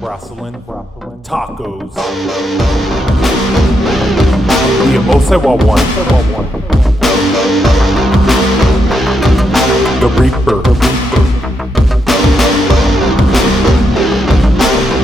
wrestling, tacos. The Emosewa one. The Reaper.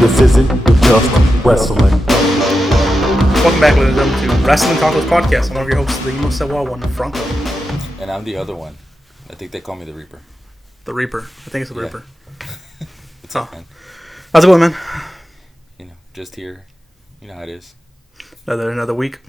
This isn't just wrestling. Welcome back, ladies and gentlemen, to Wrestling Tacos Podcast. I'm one of your hosts, the Emo Sewa one, Franco, And I'm the other one. I think they call me the Reaper. the Reaper. I think it's the Yeah. Reaper. It's Oh. How's it going, man? You know, just here. You know how it is. Another another week.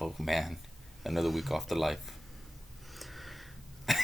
Oh man, another week off the life.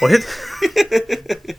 What?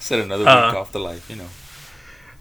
Said another Uh. week off the life. You know.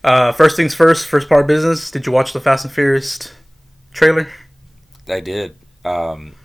uh, first things first. First part of business. Did you watch the Fast and Furious trailer? I did. Um,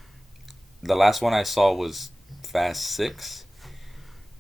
the last one I saw was Fast Six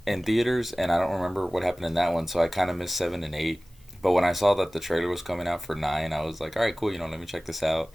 in theaters, and I don't remember what happened in that one, so I kind of missed seven and eight. But when I saw that the trailer was coming out for nine, I was like, "All right, cool. You know, let me check this out."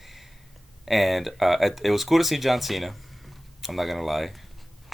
And uh, it, was cool to see John Cena. I'm not gonna lie,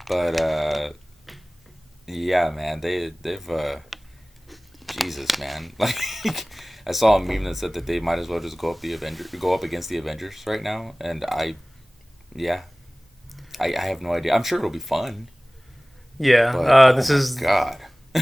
but uh, yeah, man, they they've uh, Jesus, man, like. I saw a meme that said that they might as well just go up the Avenger, go up against the Avengers right now, and I, yeah, I, I have no idea. I'm sure it'll be fun. Yeah. But, uh, oh this my is God,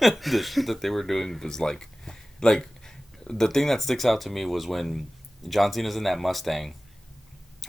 the shit that they were doing was like, like, the thing that sticks out to me was when John Cena's in that Mustang,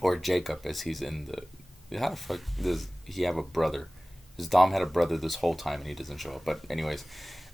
or Jakob as he's in the. How the fuck does he have a brother? His Dom had a brother this whole time and he doesn't show up. But anyways,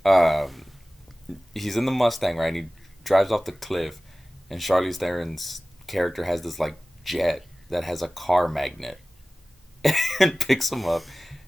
um, he's in the Mustang right. and He drives off the cliff, and Charlize Theron's character has this like jet that has a car magnet, and picks him up,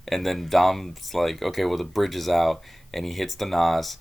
and then Dom's like, okay, well the bridge is out, and he hits the NOS,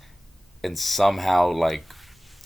and somehow like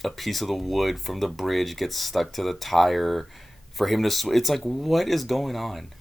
a piece of the wood from the bridge gets stuck to the tire for him to sw- it's like what is going on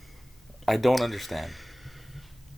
i don't understand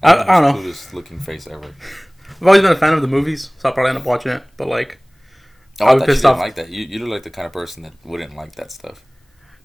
I- I don't know. Clueless looking face ever I've always been a fan of the movies, so I'll probably end up watching it. But like, oh, I I was pissed didn't off. like that you, you look like the kind of person that wouldn't like that stuff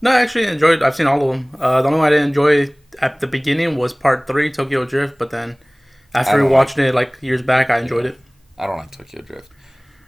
no, I actually enjoyed. I've seen all of them. Uh, the only one I didn't enjoy at the beginning was Part Three, Tokyo Drift. But then after watching it like years back, I enjoyed it. i don't like tokyo drift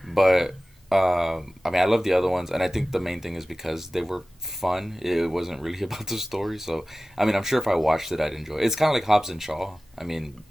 but um, I mean, I love the other ones, and I think the main thing is because they were fun. It wasn't really about the story, so I mean, I'm sure if I watched it, I'd enjoy. it. It's kind of like Hobbs and Shaw. I mean,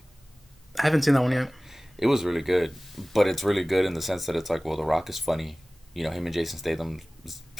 I haven't seen that one yet. It was really good, but it's really good in the sense that it's like, well, The Rock is funny. You know, him and Jason Statham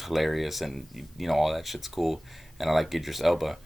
hilarious, and you know all that shit's cool. And I like Idris Elba,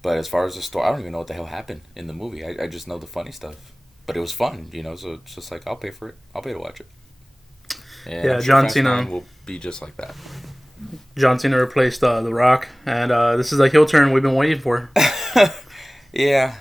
but as far as the story, I don't even know what the hell happened in the movie. I, I just know the funny stuff, but it was fun, you know. So it's just like I'll pay for it. I'll pay to watch it. And Yeah, John Cena. Will be just like that. John Cena replaced uh, The Rock, and uh, this is a heel turn we've been waiting for. Yeah,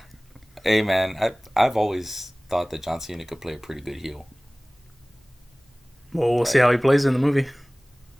hey man, I I've always thought that John Cena could play a pretty good heel. Well, we'll see how he plays in the movie.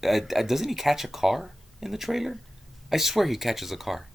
Uh, uh, doesn't he catch a car in the trailer? I swear he catches a car.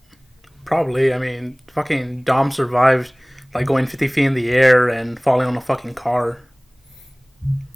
Probably. I mean, fucking Dom survived like going 50 feet in the air and falling on a fucking car.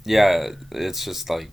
Yeah, it's just like,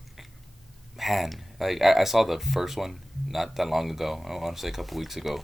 man, like I, I saw the first one not that long ago. I want to say a couple weeks ago,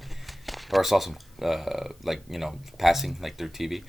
or I saw some uh like you know passing like through TV,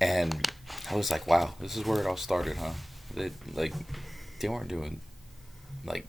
and I was like, wow, this is where it all started, huh? They like they weren't doing like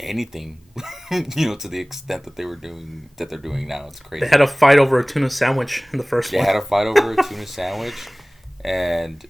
anything, you know, to the extent that they were doing that they're doing now. It's crazy. They had a fight over a tuna sandwich in the first They one. had a fight over a tuna sandwich, and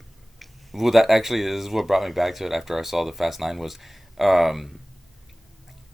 well, that actually this is what brought me back to it. After I saw the Fast Nine was, um,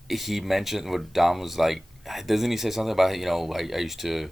he mentioned what Dom was like. Doesn't he say something about you know I, I used to,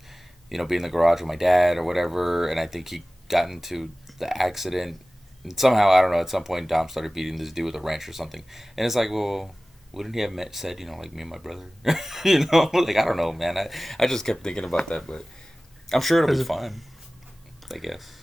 you know, be in the garage with my dad or whatever, and I think he got into the accident. And somehow I don't know. At some point, Dom started beating this dude with a wrench or something, and it's like, well, wouldn't he have met, said, you know, like me and my brother, you know, like I don't know, man. I I just kept thinking about that, but I'm sure it'll be it- fun. I guess.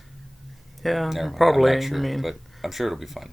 yeah, Never mind. probably. I'm sure, I mean, but I'm sure it'll be fun.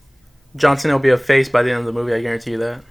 johnson will be a face by the end of the movie. I guarantee you that.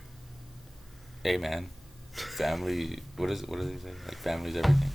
Hey, man, family. What is what do they say? Like family's everything.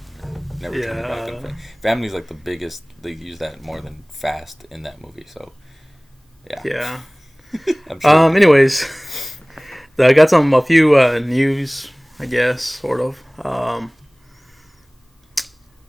Never turn your back on Yeah. Family's like the biggest. They use that more than fast in that movie. So, yeah. Yeah. Sure. Um. Anyways, I got some a few uh, news. I guess sort of. Um.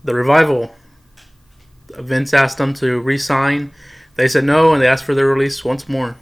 The revival. Vince asked them to re-sign. They said no, and they asked for their release once more.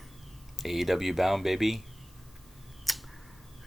AEW bound, baby.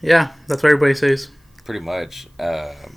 Yeah, that's what everybody says. pretty much. Um,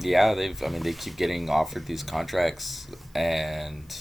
yeah, they've. I mean, they keep getting offered these contracts, and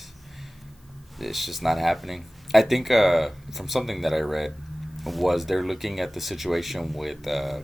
it's just not happening. I think uh, from something that I read was they're looking at the situation with uh,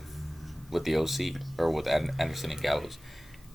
with the OC or with Anderson and Gallows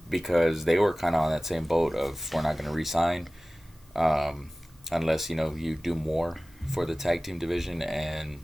because they were kind of on that same boat of we're not going to resign um, unless you know you do more for the tag team division and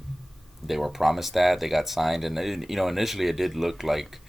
they were promised that they got signed and they, you know initially it did look like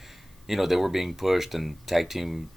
you know they were being pushed and tag team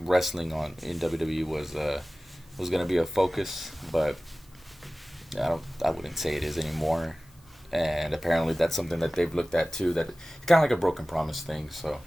wrestling on in WWE was uh was going to be a focus but I don't I wouldn't say it is anymore and apparently that's something that they've looked at too that it's kind of like a broken promise thing so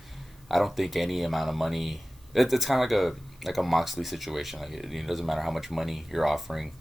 I don't think any amount of money it, it's kind of like a like a Moxley situation like it, it doesn't matter how much money you're offering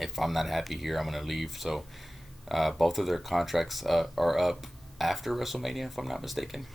if I'm not happy here I'm going to leave so uh, both of their contracts uh, are up after WrestleMania, if I'm not mistaken.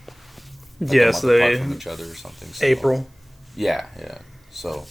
Like a yes, month apart they from each other or something. so- April. Yeah, yeah. So,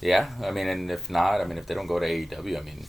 yeah. I mean, and if not, I mean, if they don't go to AEW, I mean,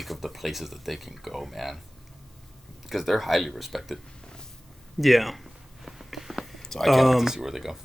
think of the places that they can go, man. Because they're highly respected. Yeah. So I can't wait Um, to see where they go.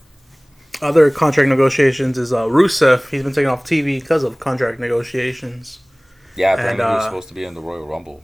Other contract negotiations is uh, Rusev. He's been taken off TV because of contract negotiations. Yeah, apparently and, he was uh, supposed to be in the Royal Rumble.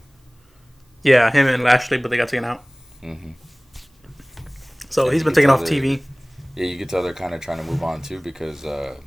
Yeah, him and Lashley, but they got taken out. hmm So Yeah, he's been taken off TV. Yeah, you could tell they're kind of trying to move on too because uh,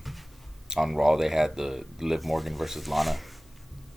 on Raw they had the Liv Morgan versus Lana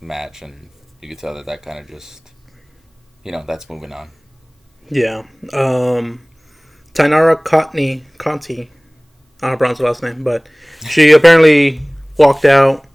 match, and you could tell that that kind of just, you know, that's moving on. Yeah. Um, Taynara Conti, Conti, I don't pronounce her last name, but she apparently walked out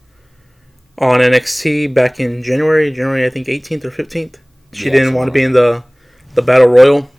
on NXT back in January, January I think 18th or 15th. She Yeah, didn't want to be in the the Battle Royal,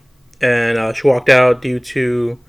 and uh, she walked out due to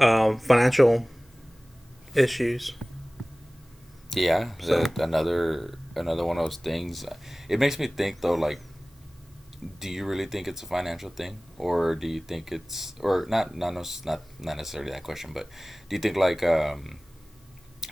um, financial issues. Yeah, So- another another one of those things. It makes me think though, like, do you really think it's a financial thing, or do you think it's, or not, not, no- not, not necessarily that question, but do you think like um,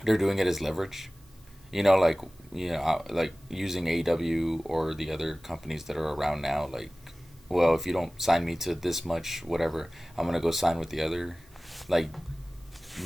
they're doing it as leverage? You know, like you know, uh, like using AEW or the other companies that are around now, like, well, if you don't sign me to this much, whatever, I'm gonna go sign with the other, like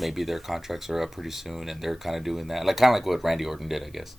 maybe their contracts are up pretty soon and they're kind of doing that. Like kind of like what randy orton did i guess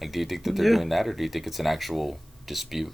like do you think that they're Yeah. doing that or do you think it's an actual dispute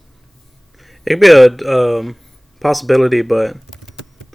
It could be a um, possibility, but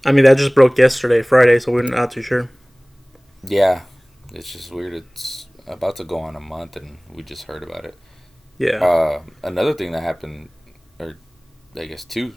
I mean that just broke yesterday, Friday, so we're not too sure. yeah it's just weird it's about to go on a month and we just heard about it Yeah. uh, another thing that happened or i guess two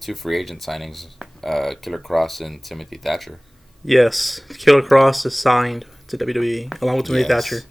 two free agent signings uh, Killer Kross and timothy thatcher Yes, Killer Kross is signed to WWE along with Timothy Yes. Thatcher.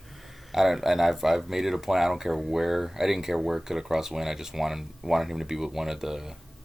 I don't, and I've I've made it a point. I don't care where. I didn't care where Killer Kross went. I just wanted wanted him to be with one of the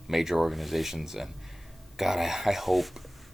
major organizations. And God, I, I hope,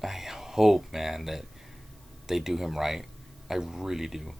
I hope, man, that they do him right. I really do.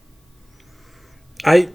I,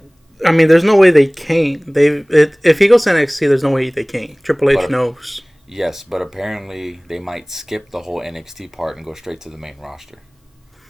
I mean, there's no way they can't. They it, if he goes to NXT, there's no way they can't. Triple H But- knows. Yes, but apparently they might skip the whole NXT part and go straight to the main roster,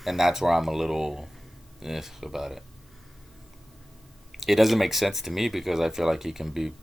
and that's where I'm a little eh, about it. It doesn't make sense to me because I feel like he can be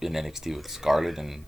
in NXT with Scarlett and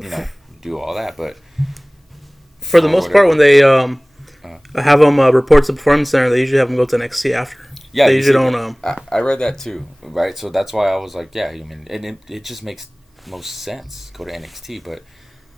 you know do all that, but For the most whatever. part, when they um Uh. have them uh, report to the performance center, they usually have them go to NXT after. Yeah, they usually see, don't. Um, I, I read that too, right? So that's why I was like, yeah, I mean, and it, it just makes most sense go to NXT. But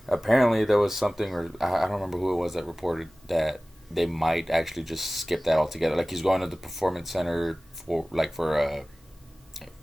apparently there was something, or I, I don't remember who it was that reported that they might actually just skip that altogether. Like he's going to the performance center for like for a,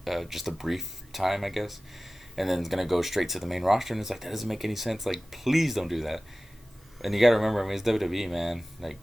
uh, just a brief time, I guess, and then it's gonna go straight to the main roster. And it's like that doesn't make any sense. Like please don't do that. And you gotta remember, I mean, it's WWE, man. Like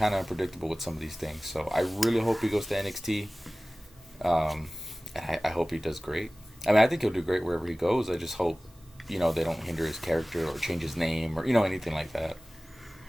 kind of unpredictable with some of these things. So I really hope he goes to NXT. Um, and I, I hope he does great. I mean, I think he'll do great wherever he goes. I just hope, you know, they don't hinder his character or change his name or you know anything like that.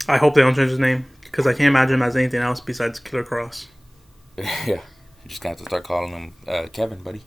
I hope they don't change his name because I can't imagine him as anything else besides Killer Kross. yeah, you just gonna have to start calling him uh, Kevin, buddy.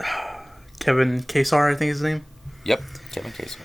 Kevin Kesar, I think is his name. Yep, Kevin Casey.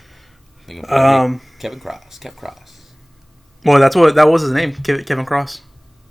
Um, Kevin Cross, Kev Cross. well, that's what that was his name, Ke- Kevin Cross.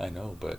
I know, but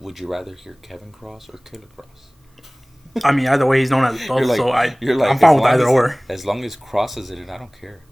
would you rather hear Kevin Cross or Killer Kross? I mean, either way, he's known as both. Like- so I, you're like, I'm fine with either as- or. As long as Cross is in it, I don't care.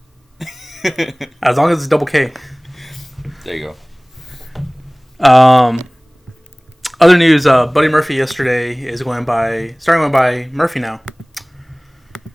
As long as it's double K. there you go. Um, other news: uh, Buddy Murphy yesterday is going by starting going by Murphy now.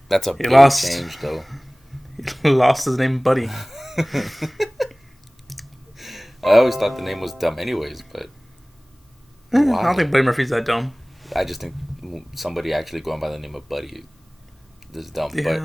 That's a He big lost. change, though. He lost his name, Buddy. I always thought the name was dumb, anyways, but Eh, I don't think Buddy Murphy's that dumb. I just think somebody actually going by the name of Buddy is dumb. But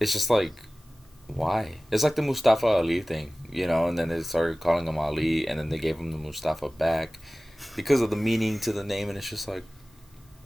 it's just like, why? It's like the Mustafa Ali thing, you know, and then they started calling him Ali, and then they gave him the Mustafa back because of the meaning to the name, and it's just like,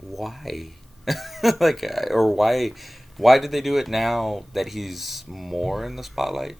why? like, or why? Why did they do it now that he's more in the spotlight?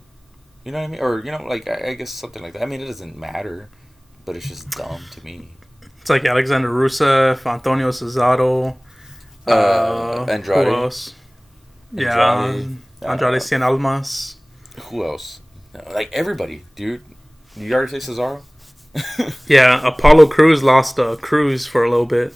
You know what I mean? Or you know, like I, I guess something like that. I mean, it doesn't matter, but it's just dumb to me. It's like Alexander Rusev, Antonio Cesaro, Uh, who Andrade. else? Yeah, Andrade. Andrade Uh, Cien Almas. Who else? No, like everybody, dude. You already say Cesaro? Yeah, Apollo Crews lost uh, Crews for a little bit,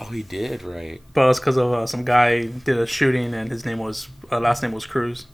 oh, he did, right? but it's because of uh, some guy did a shooting and his name was uh, last name was Cruz.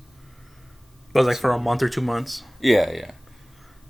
But it was like for a month or two months. Yeah, yeah.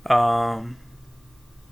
Um,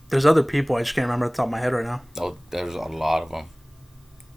there's other people I just can't remember the top of my head right now. Oh, there's a lot of them.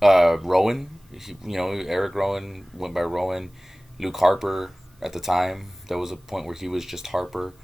Uh, Rowan, he, you know, Eric Rowan went by Rowan. Luke Harper at the time, there was a point where he was just Harper.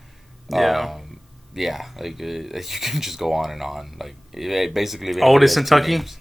Yeah. Um, yeah, like uh, you can just go on and on. Like it, basically, Otis and Tucker? names-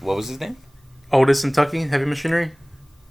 What was his name? Otis and Tucker, Heavy Machinery.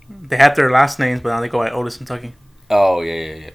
They had their last names, but now they go by Otis and Tucker. Oh yeah, yeah, yeah.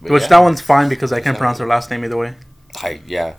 But Which yeah, that one's fine because I can't pronounce their last name either way. I yeah.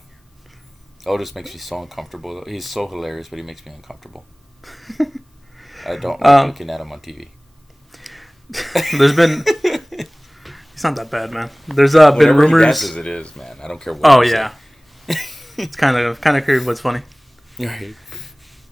Otis makes me so uncomfortable. He's so hilarious, but he makes me uncomfortable. I don't like Um, looking at him on TV. There's been. He's not that bad, man. There's uh, been Whatever he rumors. guesses it is, man. I don't care what. Oh you say. yeah, it's kind of kind of creepy, but it's funny. Right.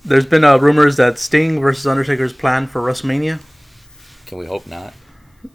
There's been uh, rumors that Sting versus Undertaker's plan for WrestleMania. Can we hope not?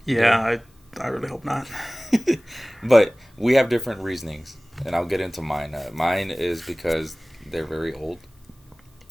Yeah, I, I really hope not. But we have different reasonings, and I'll get into mine. Uh, mine is because they're very old,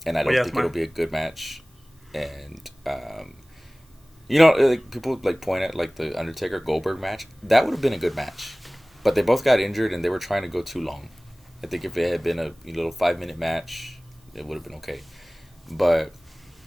and I don't yeah, think mine. it'll be a good match. And um, you know, like people like point at like the Undertaker Goldberg match. That would have been a good match, but they both got injured, and they were trying to go too long. I think if it had been a little five minute match, it would have been okay. But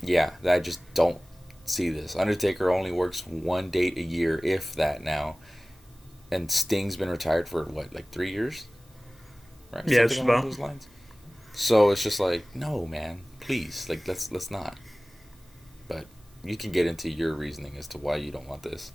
yeah, I just don't see this. Undertaker only works one date a year, if that now. And Sting's been retired for what, like three years? Right? Yeah, Something along about. those lines. So it's just like, no, man, please, like let's let's not. You can get into your reasoning as to why you don't want this.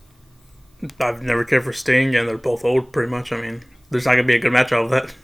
I've never cared for Sting, and they're both old, pretty much. I mean, there's not gonna be a good match out of that.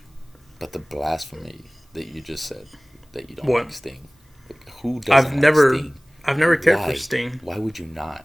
But the blasphemy that you just said that you don't What? like Sting. Like, who doesn't I've like never, Sting? I've never cared Why? for Sting. Why would you not?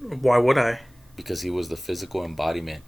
Why would I? Because he was the physical embodiment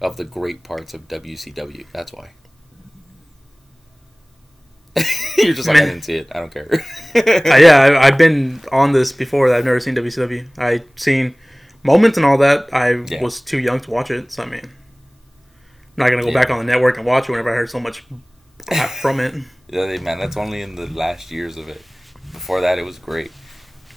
of the great parts of WCW. That's why. You're just like, I didn't see it. I don't care. Uh, yeah, I, I've been on this before. I've never seen WCW. I seen moments and all that. I Yeah. was too young to watch it, so I mean, I'm not gonna go Yeah. back on the network and watch it whenever I heard so much from it. Yeah, man, that's only in the last years of it. Before that, it was great.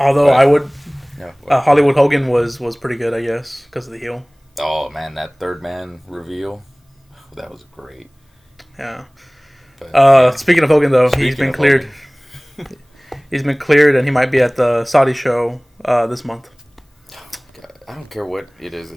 Although Right. I would, Yeah. uh, Hollywood Hogan was was pretty good, I guess, because of the heel. oh man, that third man reveal, that was great. Yeah. But, Uh, speaking of Hogan, though, he's been cleared. He's been cleared, and he might be at the Saudi show uh, this month. God, I don't care what it is.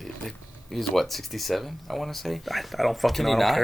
He's what sixty seven. I want to say. I, I don't fucking Can know. he I not?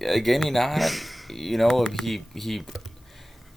care. Again, he not. You know, he he,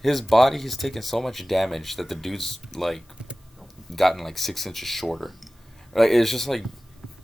his body has taken so much damage that the dude's like gotten like six inches shorter. Like it's just like,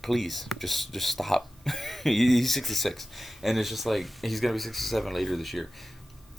please, just just stop. He's sixty six, and it's just like he's gonna be sixty seven later this year.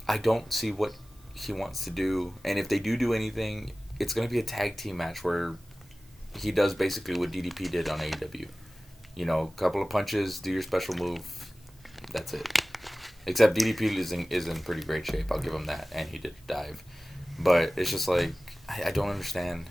I don't see what he wants to do, and if they do do anything, it's gonna be a tag team match where he does basically what DDP did on AEW. You know, a couple of punches, do your special move, that's it. Except DDP is in, is in pretty great shape. I'll give him that, and he did dive. But it's just like I, I don't understand.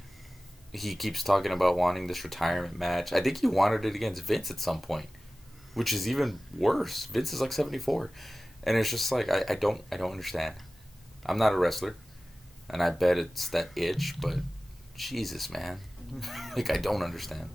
He keeps talking about wanting this retirement match. I think he wanted it against Vince at some point, which is even worse. Vince is like seventy four, and it's just like I, I don't I don't understand. I'm not a wrestler, and I bet it's that itch, but Jesus, man, like I don't understand.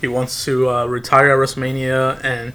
He wants to uh, retire at WrestleMania, and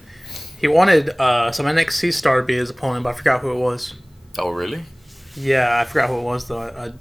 he wanted uh, some NXT star to be his opponent, but I forgot who it was. Oh, really? Yeah, I forgot who it was though. I, I-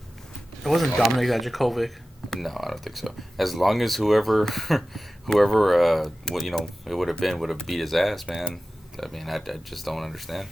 it wasn't Dominic Dijakovic. No, I don't think so. As long as whoever, whoever, uh, you know, it would have been would have beat his ass, man. I mean, I, I just don't understand.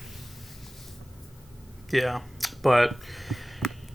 Yeah, but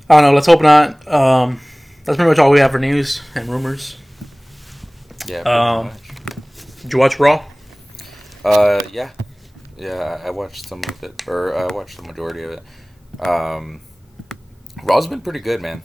I don't know. Let's hope not. Um, that's pretty much all we have for news and rumors. Yeah. Um, much. Did you watch Raw? Uh, yeah, yeah. I I watched some of it, or I watched the majority of it. Um, Raw's been pretty good, man.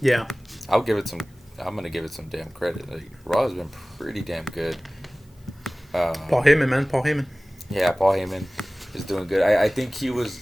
Yeah, I'll give it some. I'm gonna give it some damn credit. Like, Raw's been pretty damn good. Um, Paul Heyman, man, Paul Heyman. Yeah, Paul Heyman is doing good. I, I think he was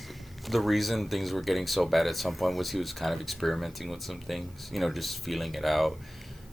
the reason things were getting so bad at some point was he was kind of experimenting with some things, you know, just feeling it out.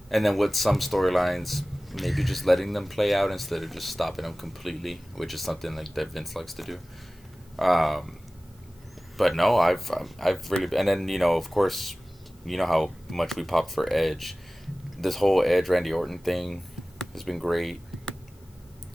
And then with some storylines, maybe just letting them play out instead of just stopping them completely, which is something like that Vince likes to do. Um, but no, I've- I've really and then you know of course, you know how much we popped for Edge. This whole Edge Randy Orton thing has been great.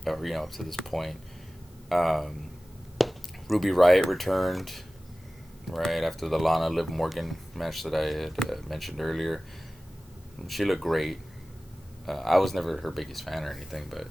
Or you know up to this point. Um, Ruby Riot returned right after the Lana Liv Morgan match that I had uh, mentioned earlier. She looked great. Uh, I was never her biggest fan or anything, but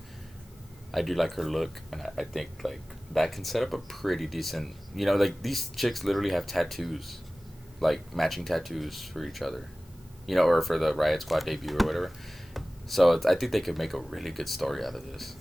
I do like her look, and I, I think like that can set up a pretty decent. You know, like these chicks literally have tattoos, like matching tattoos for each other. You know, or for the Riot Squad debut or whatever. So it's, I think they could make a really good story out of this.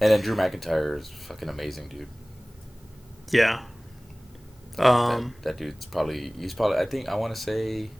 And then Drew McIntyre is fucking amazing, dude. Yeah. Um, that, that dude's probably he's probably I think I want to say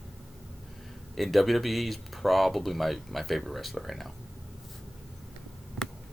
in WWE he's probably my my favorite wrestler right now.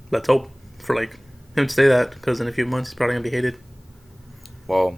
let's hope for like him to say that because in a few months he's probably gonna be hated. Well,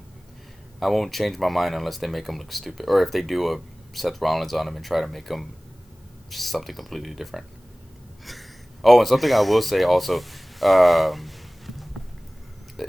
I won't change my mind unless they make him look stupid, or if they do a Seth Rollins on him and try to make him something completely different. Oh, and something I will say also, um,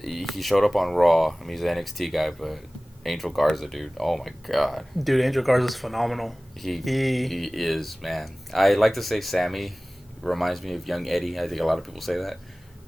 he showed up on Raw. I mean, he's an NXT guy, but Angel Garza, dude. Oh my god. Dude, Angel Garza's phenomenal. He, He- he is man. I like to say Sammy reminds me of young Eddie. I think a lot of people say that.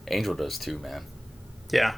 Angel does too, man. Yeah.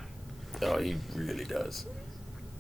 Oh, he really does.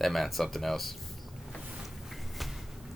That meant something else.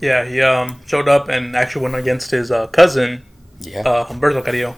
Yeah, he um, showed up and actually went against his uh, cousin, Yeah. uh, Humberto Carrillo.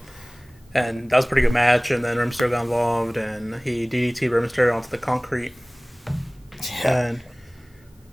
And that was a pretty good match. And then Rey got involved and he DDT Rey onto the concrete. yeah. And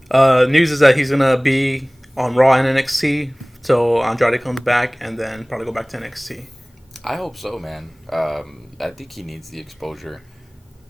uh, news is that he's going to be on Raw and NXT till Andrade comes back and then probably go back to NXT. I hope so, man. Um, I think he needs the exposure,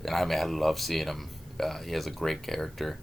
and I mean, I love seeing him. Uh, he has a great character,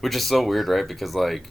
which is so weird, right? Because like,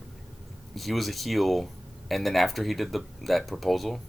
he was a heel, and then after he did the that proposal,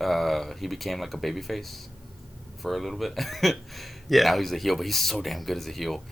uh, he became like a babyface for a little bit. Yeah. Now he's a heel, but he's so damn good as a heel.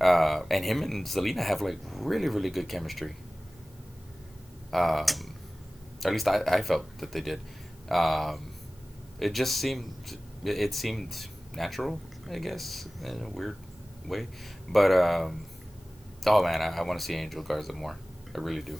Uh, and him and Zelina have like really, really good chemistry. Um, at least I, I felt that they did. Um, it just seemed it, it seemed natural, I guess, in a weird way. But um, oh man, I, I want to see Angel Garza more. I really do.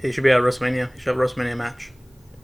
He should be at WrestleMania. He should have a WrestleMania match.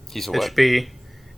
He's a It should be.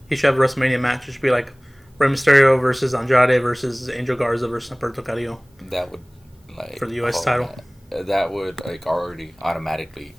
He should have a WrestleMania match. It should be like Rey Mysterio versus Andrade versus Angel Garza versus Humberto Carrillo. that would like For the US oh, title. man, uh, that would like already automatically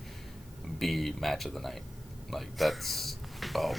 be match of the night. Like that's oh man,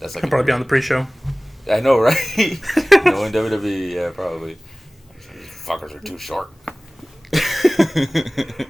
that's like He'll probably be on the pre-show. I know, right? no in WWE, yeah, probably. These fuckers are too short.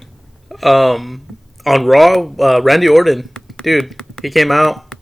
Um, on Raw, uh, Randy Orton, dude, he came out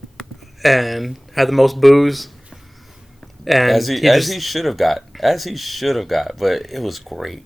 and had the most booze. And as he, he, as just, he should have got, as he should have got, but it was great.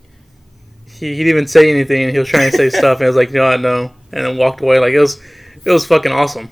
he, he didn't even say anything. He was trying to say stuff, and I was like, you know what, no, and then walked away. Like it was, it was fucking awesome.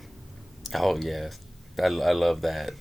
Oh yeah, I, I love that.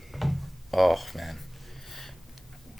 Oh man,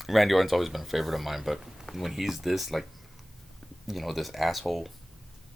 Randy Orton's always been a favorite of mine, but when he's this like, you know, this asshole,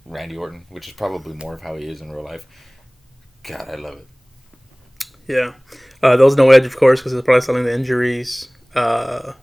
Randy Orton, which is probably more of how he is in real life. God, I love it. Yeah, uh, there was no edge, of course, because it's probably selling the injuries. Uh,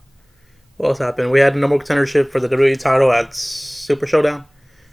what else happened? We had a number contendership for the WWE title at Super Showdown.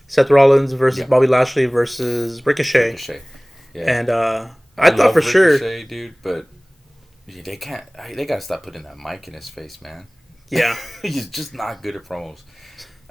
Seth Rollins versus Yeah. Bobby Lashley versus Ricochet. Ricochet. Yeah, And uh, I, thought love for sure, Ricochet, dude, but they can't. I- They gotta stop putting that mic in his face, man. Yeah. He's just not good at promos.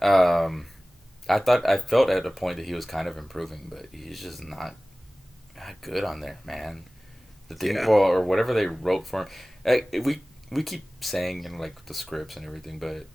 Um, I thought I felt at a point that he was kind of improving, but he's just not, not good on there, man. The thing, Yeah. or, or whatever they wrote for him. Like, we we keep saying in like the scripts and everything, but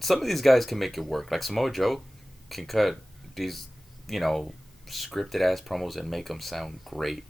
some of these guys can make it work. Like Samoa Joe can cut these, you know, scripted ass promos and make them sound great.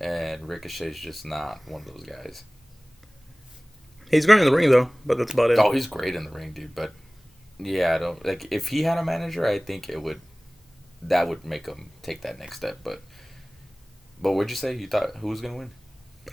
And Ricochet's just not one of those guys. He's great in the ring though, but that's about it. Oh, he's great in the ring, dude. But yeah, I don't like if he had a manager, I think it would that would make him take that next step. But but what'd you say? You thought who was gonna win?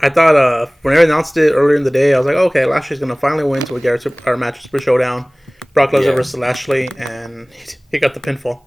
I thought uh, when they announced it earlier in the day, I was like, okay, Lashley's gonna finally win, so we get our, super- our match Super Showdown, Brock Lesnar Yeah. versus Lashley, and he got the pinfall.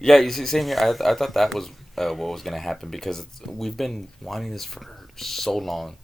Yeah, you see, same here. I, I thought that was uh, what was gonna happen because it's, we've been wanting this for so long,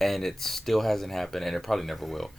and it still hasn't happened, and it probably never will.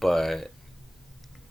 But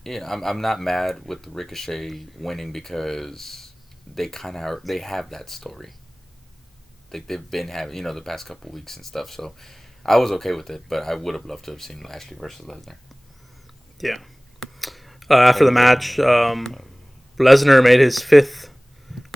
know, I'm I'm not mad with the Ricochet winning because they kind of they have that story. Like they've been having, you know, the past couple weeks and stuff. So I was okay with it, but I would have loved to have seen Lashley versus Lesnar. Yeah. Uh, after the match, um, Lesnar made his fifth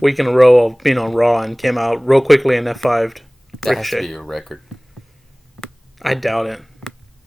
week in a row of being on Raw and came out real quickly in F5'd That has to Ricochet. be a record. I doubt it.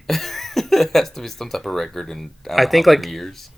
it has to be some type of record in I, I think, like- years.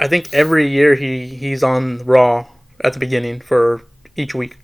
I think every year he, he's on Raw at the beginning for each week.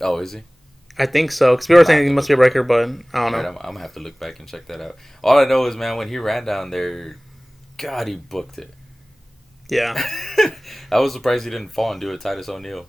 Oh, is he? I think so. Because people were saying he must be a record, but I don't Alright, know. I'm, I'm gonna have to look back and check that out. All I know is, man, when he ran down there, God, he booked it. Yeah. I was surprised he didn't fall and do a Titus O'Neil.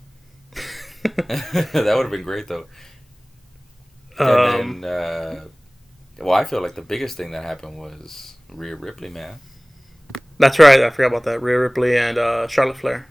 that would have been great, though. Um, And then, uh, well, I feel like the biggest thing that happened was Rhea Ripley, man. that's right. I forgot about that. Rhea Ripley and uh, Charlotte Flair.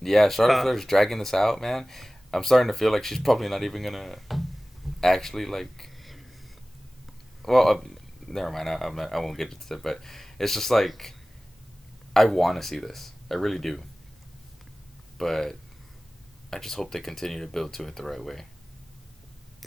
Yeah, Charlotte Uh, Flair's dragging this out, man. I'm starting to feel like she's probably not even gonna actually like. Well, uh, never mind. I, I'm not, I won't get into it, but it's just like I want to see this. I really do. But I just hope they continue to build to it the right way.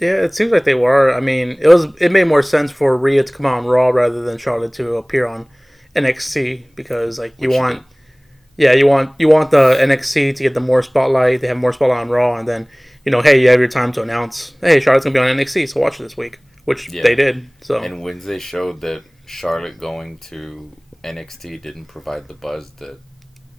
Yeah, it seems like they were. I mean, it was it made more sense for Rhea to come on Raw rather than Charlotte to appear on NXT because like you Which want, did. yeah, you want you want the NXT to get the more spotlight. They have more spotlight on Raw, and then you know, hey, you have your time to announce, hey, Charlotte's gonna be on NXT, so watch it this week, which Yeah. they did. So And Wednesday showed that Charlotte going to NXT didn't provide the buzz that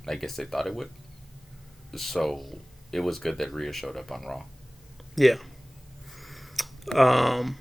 I guess they thought it would. So it was good that Rhea showed up on Raw. yeah. Um,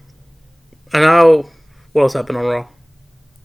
and now what else happened on Raw?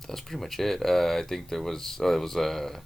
That's pretty much it. Uh, I think there was oh, it was uh,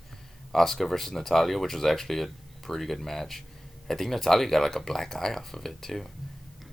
Asuka versus Natalya, which was actually a pretty good match. I think Natalya got like a black eye off of it too.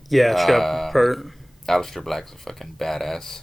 Yeah, she Uh, got hurt. Aleister Black's a fucking badass.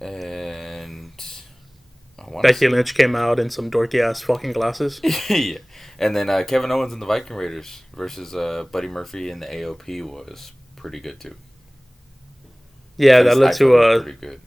And I Becky Lynch came out in some dorky ass fucking glasses. yeah. And then uh, Kevin Owens and the Viking Raiders versus uh, Buddy Murphy and the AOP was pretty good too. Yeah, that led to thought it was a, good.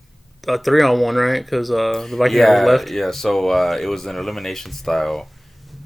a three on one, right? Because uh, the Viking yeah, Raiders left. yeah. So uh, it was an elimination style,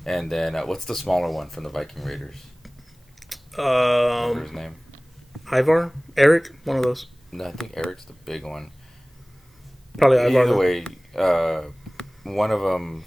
and then uh, what's the smaller one from the Viking Raiders? Remember his Um, name? Ivar, Erik, one of those. No, I think Erik's the big one. Probably Ivar. Either way, uh, one of them,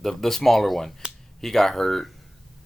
the the smaller one, he got hurt,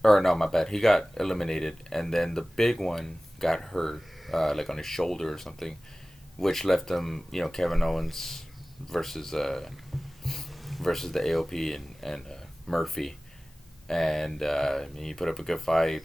or no, my bad, he got eliminated, and then the big one got hurt, uh, like on his shoulder or something, which left him, you know, Kevin Owens versus uh, versus the AOP and and uh, Murphy, and uh, he put up a good fight.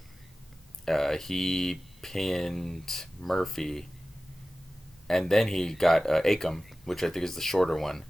Uh, he pinned Murphy and then he got uh, Akam, which I think is the shorter one.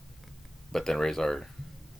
But then Rezar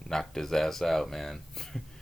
knocked his ass out, man.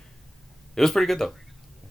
it was pretty good though.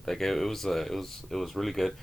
Like it, it was, uh, it was, it was really good.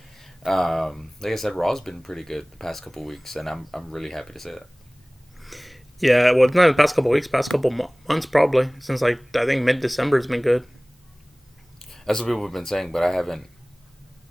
Um, like I said, Raw's been pretty good the past couple weeks, and I'm, I'm really happy to say that. Yeah, well, not in the past couple weeks, past couple mo- months probably. Since like I think mid December has been good. That's what people have been saying, but I haven't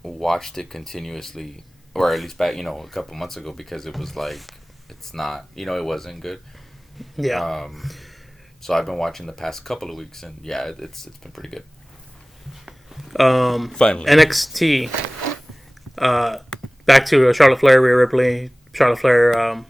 watched it continuously, or at least back, you know, a couple months ago because it was like, it's not, you know, it wasn't good. Yeah, Um, so I've been watching the past couple of weeks, and yeah, it- it's it's been pretty good. um, Finally, NXT. Uh, back to uh, Charlotte Flair, Rhea Ripley. Charlotte Flair, um,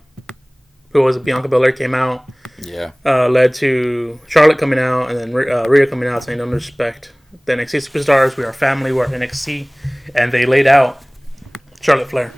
who was it, Bianca Belair came out, Yeah. uh, led to Charlotte coming out, and then uh, Rhea coming out saying, "Don't respect the NXT superstars. We are family. We're NXT," and they laid out Charlotte Flair,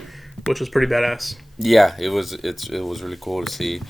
which was pretty badass. Yeah, it was it's it was really cool to see.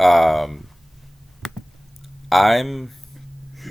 Um, I'm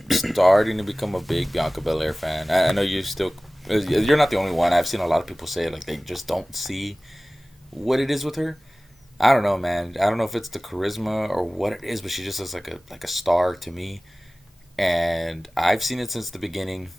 starting to become a big Bianca Belair fan. I, I know you still you're not the only one. I've seen a lot of people say like they just don't see what it is with her. I don't know, man. I don't know if it's the charisma or what it is, but she just looks like a like a star to me. And I've seen it since the beginning.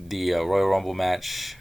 The uh, Royal Rumble match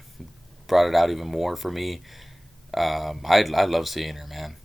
brought it out even more for me. Um, I I love seeing her, man.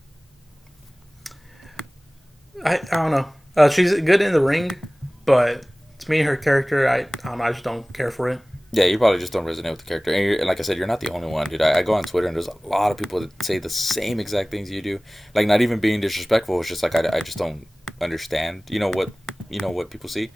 I, I don't know. Uh, she's good in the ring, but to me, her character, I, I don't know. I just don't care for it. Yeah, you probably just don't resonate with the character, and, you're, and like I said, you're not the only one, dude. I, I go on Twitter and there's a lot of people that say the same exact things you do. Like, not even being disrespectful. It's just like I, I just don't understand. You know what? You know what people see.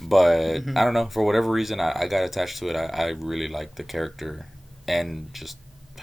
But I don't know. For whatever reason, I, I got attached to it. I, I really like the character and just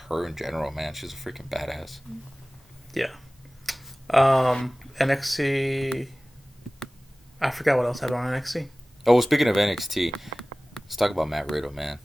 her in general, man. She's a freaking badass. Yeah. Um, NXT. I forgot what else happened on NXT. Oh, well, speaking of NXT, let's talk about Matt Riddle, man.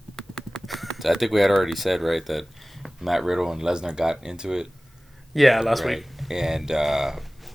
I think we had already said right that Matt Riddle and Lesnar got into it. Yeah, last right? week. And uh,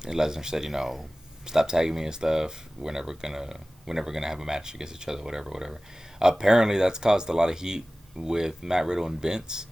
and Lesnar said, you know, stop tagging me and stuff. We're never gonna we're never gonna have a match against each other, whatever, whatever. Apparently, that's caused a lot of heat with Matt Riddle and Vince.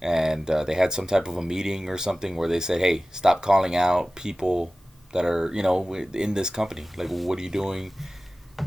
And uh, they had some type of a meeting or something where they said, "Hey, stop calling out people that are, you know, in this company. Like, what are you doing?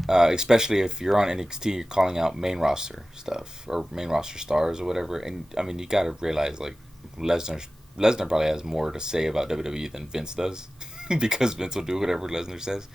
Uh, especially if you're on NXT, you're calling out main roster stuff or main roster stars or whatever. And I mean, you got to realize like Lesnar, Lesnar probably has more to say about WWE than Vince does, because Vince will do whatever Lesnar says.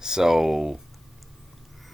So,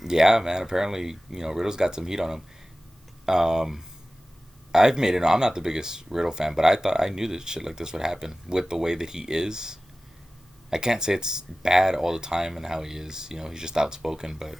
yeah, man. Apparently, you know, Riddle's got some heat on him. Um, I've made it. I'm not the biggest Riddle fan, but I thought I knew that shit like this would happen with the way that he is. I can't say it's bad all the time and how he is. You know, he's just outspoken, but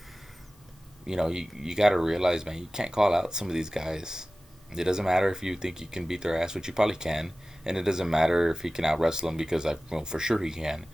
you know, you you got to realize, man, you can't call out some of these guys. It doesn't matter if you think you can beat their ass, which you probably can, and it doesn't matter if he can out wrestle them because I well for sure he can.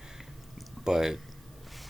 But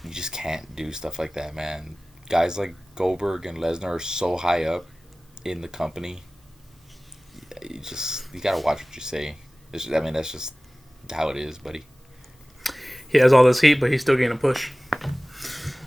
you just can't do stuff like that, man. Guys like Goldberg and Lesnar are so high up in the company. You just you gotta watch what you say. Just- I mean, that's just how it is, buddy. He has all this heat, but he's still getting a push.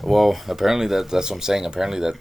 Well, apparently that that's what I'm saying. Apparently that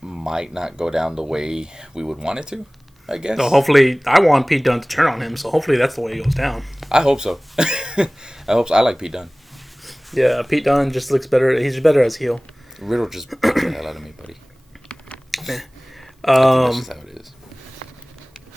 might not go down the way we would want it to. I guess. So hopefully, I want Pete Dunne to turn on him. So hopefully, that's the way it goes down. I hope so. I hope so. I like Pete Dunne. Yeah, Pete Dunne just looks better. He's better as heel. Riddle just beat the hell out of me, buddy. that's Um, just how it is.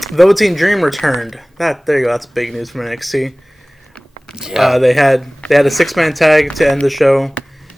Velveteen Dream returned. That there you go. That's big news from NXT. Yeah. Uh, they had they had a six man tag to end the show,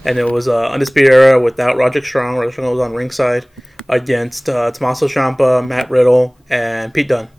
and it was uh, Undisputed Era without Roderick Strong. Roderick Strong was on ringside against uh, Tommaso Ciampa, Matt Riddle, and Pete Dunne.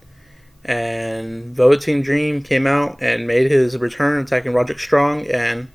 And Velveteen Dream came out and made his return, attacking Roderick Strong and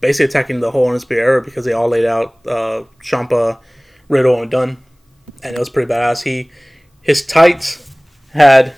basically attacking the whole Undisputed Era because they all laid out uh, Ciampa, Riddle, and Dunne, and it was pretty badass. He his tights had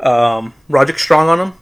um, Roderick Strong on them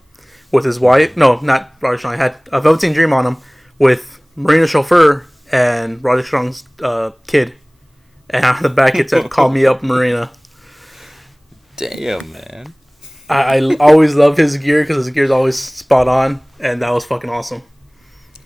with his wife. No, not Roderick Strong. I had a Velveteen Dream on him with Marina Shafir and Roderick Strong's uh, kid. And on the back it said, "Call me up, Marina." Damn, man. I, I always love his gear because his gear's always spot on, and that was fucking awesome.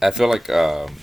I feel like um,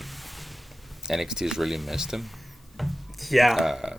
NXT has really missed him. Yeah, Uh,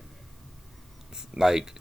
like,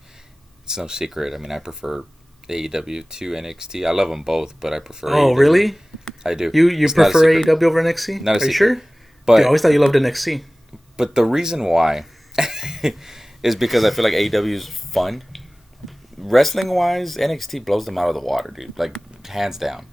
it's no secret. I mean, I prefer AEW to NXT. I love them both, but I prefer. oh, AEW. really? I do. You you It's prefer. AEW over NXT? Not a Are you sure? But Dude, I always thought you loved NXT. But the reason why is because I feel like AEW is fun. Wrestling wise, NXT blows them out of the water, dude. Like hands down.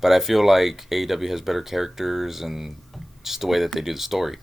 But I feel like AEW has better characters and just the way that they do the story.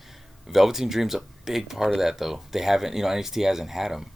Velveteen Dream's a big part of that, though. They haven't, you know, NXT hasn't had them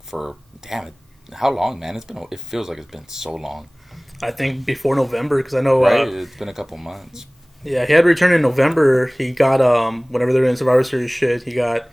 for damn it, how long, man? It's been, it feels like it's been so long, I think before November because I know. right? Uh, it's been a couple months. Yeah, he had returned in November. He got um whenever they're doing Survivor Series shit, he got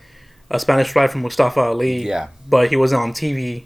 a Spanish fly from Mustafa Ali. Yeah. But he wasn't on TV,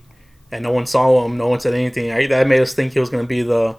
and no one saw him. No one said anything. I, that made us think he was gonna be the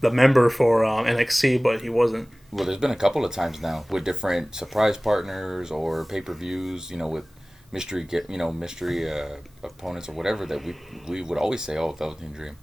the member for um, NXT, but he wasn't. Well, there's been a couple of times now with different surprise partners or pay per views. You know, with mystery get you know mystery uh, opponents or whatever that we we would always say, oh, Velveteen Dream,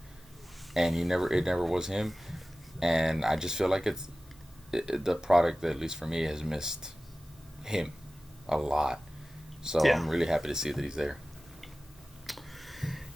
and he never it never was him, and I just feel like it's it, the product that at least for me has missed him a lot. So Yeah. I'm really happy to see that he's there.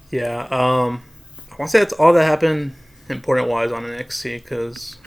Yeah, um, I want to say that's all that happened important wise on NXT because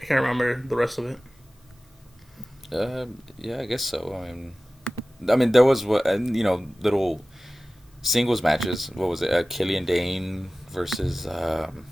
I can't remember the rest of it. Um, yeah, I guess so. I mean, I mean, there was what you know little singles matches. What was it? Uh, Killian Dain versus um,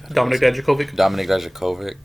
God, Dominic? Dijakovic. Dominic Dijakovic.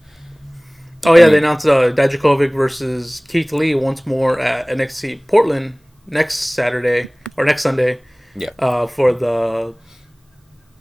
Oh yeah, I they announced uh, Dijakovic versus Keith Lee once more at NXT Portland next Saturday or next Sunday. Yeah. Uh, for the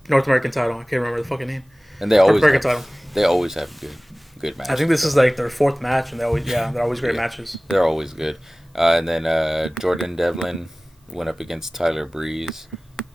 North American title. I can't remember the fucking name. And they North always American have, title. they always have good good matches. I think this is like their fourth match, and they always yeah, they're always great Yeah. matches. they're always good. Uh, and then uh, Jordan Devlin went up against Tyler Breeze.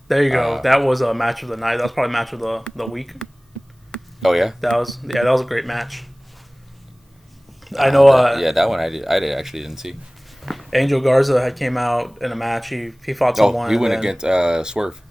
There you go. Uh, that was a match of the night. That was probably match of the the week. Oh yeah, That was yeah, that was a great match. I know. Uh, yeah, that one I did. I did actually didn't see. Angel Garza had came out in a match. He he fought Oh, someone. he went against uh, Swerve.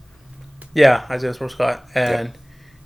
Yeah, Isaiah Swerve Scott, and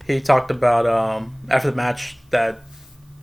he talked about um, after the match that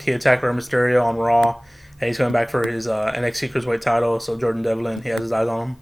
he attacked Rey Mysterio on Raw, and he's coming back for his uh, NXT Cruiserweight title. So Jordan Devlin, he has his eyes on him.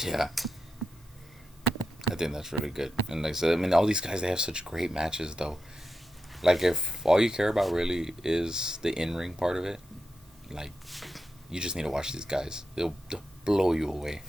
Yeah. I think that's really good. And like I said, I mean, all these guys, they have such great matches, though. Like, if all you care about really is the in ring part of it, like, you just need to watch these guys. They'll, they'll blow you away.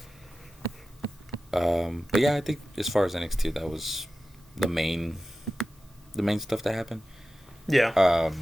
Um, but yeah, I think as far as NXT, that was the main, the main stuff that happened. Yeah, Um,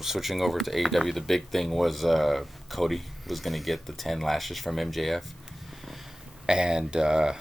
switching over to AEW, the big thing was uh, Cody was gonna get the ten lashes from MJF, and uh,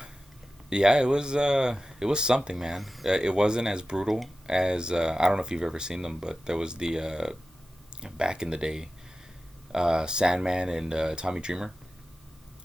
yeah, it was uh, it was something, man. Uh, it wasn't as brutal as uh, I don't know if you've ever seen them, but there was the uh, back in the day, uh, Sandman and uh, Tommy Dreamer.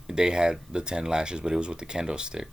They had the ten lashes, but it was with the kendo stick,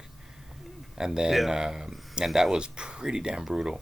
and then um, and that was pretty damn brutal.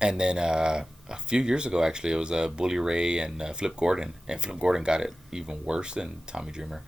And then uh, a few years ago, actually, it was uh, Bully Ray and uh, Flip Gordon, and Flip Gordon got it even worse than Tommy Dreamer.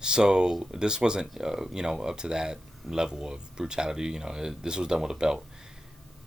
So this wasn't, uh, you know, up to that level of brutality. You know, this was done with a belt.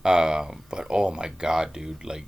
Um, but oh my god, dude! Like,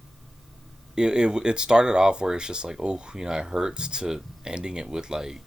it, it it started off where it's just like, oh, you know, it hurts to ending it with like,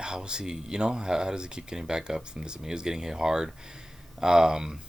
how is he? You know, how, how does he keep getting back up from this? I mean, he was getting hit hard. Um,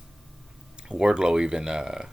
Wardlow even uh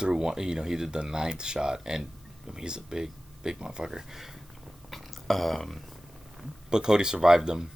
threw one. You know, he did the ninth shot, and I mean, he's a big, big motherfucker. Um, but Cody survived them.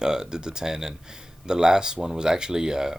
Uh, did the ten, and the last one was actually uh,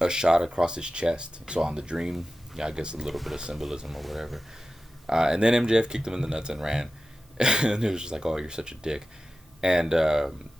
a shot across his chest. So on the dream, yeah, I guess a little bit of symbolism or whatever. Uh, and then MJF kicked him in the nuts and ran, and it was just like, "Oh, you're such a dick," and um,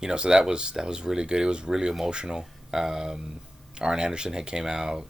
you know, so that was that was really good. It was really emotional. Um, Arn Anderson had came out,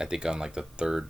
I think on like the third,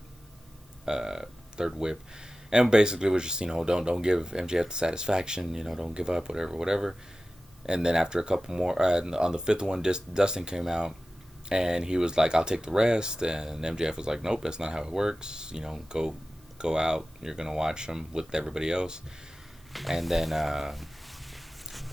uh, third whip, and basically was just you know don't don't give MJF the satisfaction, you know don't give up whatever whatever, and then after a couple more uh, on the fifth one, Dustin came out, and he was like I'll take the rest, and MJF was like nope that's not how it works, you know go go out. You're gonna watch them with everybody else, and then uh,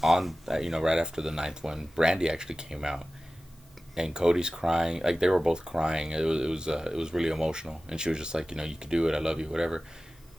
on uh, you know right after the ninth one, Brandi actually came out and Cody's crying. Like they were both crying. It was it was uh, it was really emotional, and she was just like, you know, you could do it. I love you, whatever.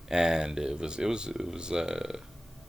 And it was it was it was uh,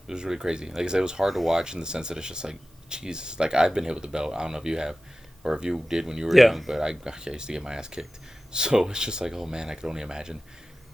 it was really crazy. Like I said, it was hard to watch in the sense that it's just like Jesus. Like I've been hit with the belt. I don't know if you have, or if you did when you were Yeah. young, but I, I used to get my ass kicked. So it's just like, oh man, I could only imagine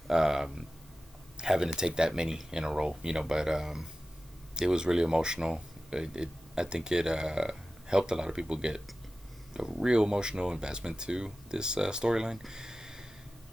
um, having to take that many in a row. You know, but um, it was really emotional. It, it I think it uh, helped a lot of people get a real emotional investment to this uh, storyline.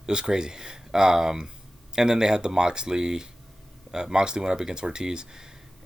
It was crazy. Um, and then they had the Moxley. Uh, Moxley went up against Ortiz,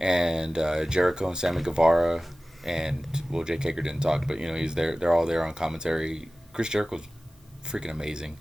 and uh, Jericho and Sammy Guevara, and well, Jake Hager didn't talk, but you know he's there. They're all there on commentary. Chris Jericho's freaking amazing.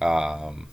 Um,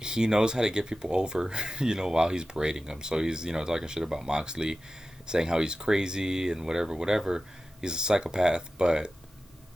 he knows how to get people over, you know, while he's parading them. So he's you know talking shit about Moxley, saying how he's crazy and whatever, whatever. He's a psychopath, but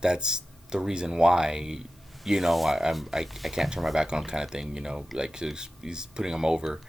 that's the reason why you know, I, I'm I, I can't turn my back on kind of thing. You know, like he's, he's putting him over.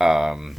Um,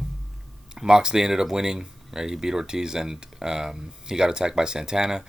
Moxley ended up winning. Right, he beat Ortiz, and um, he got attacked by Santana.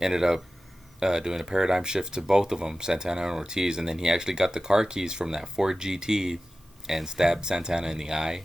Ended up uh, doing a paradigm shift to both of them, Santana and Ortiz, and then he actually got the car keys from that Ford GT and stabbed Santana in the eye.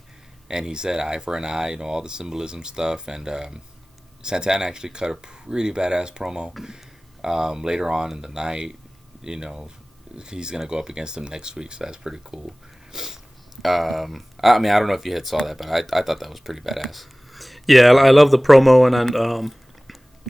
And he said eye for an eye, you know, all the symbolism stuff. And um, Santana actually cut a pretty badass promo um, later on in the night. You know, he's going to go up against him next week, so that's pretty cool. Um, I mean, I don't know if you had saw that, but I, I thought that was pretty badass. Yeah, I love the promo, and then um,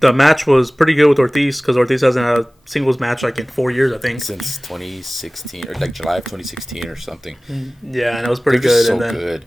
the match was pretty good with Ortiz because Ortiz hasn't had a singles match like in four years, I think. Since 2016, or like July of 2016 or something. Yeah, and it was pretty They're good. so and then good.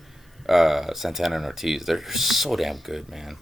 Uh, Santana and Ortiz, they're so damn good, man.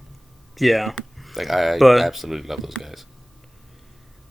yeah, Like I, But- I absolutely love those guys.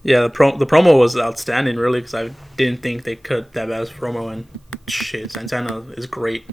Yeah, the pro the promo was outstanding, really, because I didn't think they cut that bad as promo, and shit, Santana is great.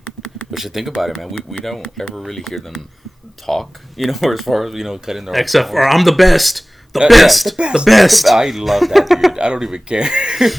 But you think about it, man. We, we don't ever really hear them talk, you know, or as far as you know, cutting their Except for. I'm the best, the Uh, yeah, best, the best. I love that dude. I don't even care.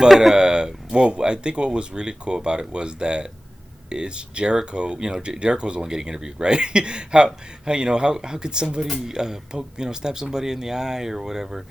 but uh, well, I think what was really cool about it was that it's Jericho. You know, Jer- Jericho's the one getting interviewed, right? how how you know how how could somebody uh, poke you know stab somebody in the eye or whatever,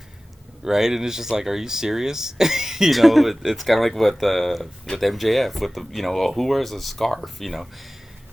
right? And it's just like, are you serious? you know, it, it's kind of like with uh, with MJF with the you know well, who wears a scarf, you know.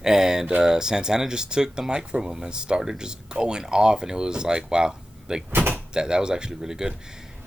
And uh, Santana just took the mic from him and started just going off, and it was like, wow, like that that was actually really good.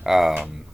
Um,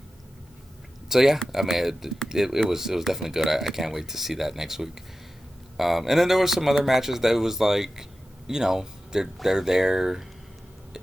so yeah, I mean, it, it, it was it was definitely good. I, I can't wait to see that next week. Um, and then there were some other matches that was like, you know, they're they're there.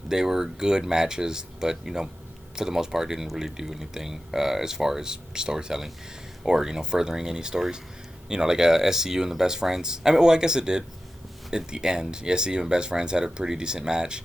They were good matches, but you know, for the most part, didn't really do anything uh, as far as storytelling, or you know, furthering any stories. You know, like uh, SCU and the Best Friends. I mean, well, I guess it did. At the end, SCU and Best Friends had a pretty decent match.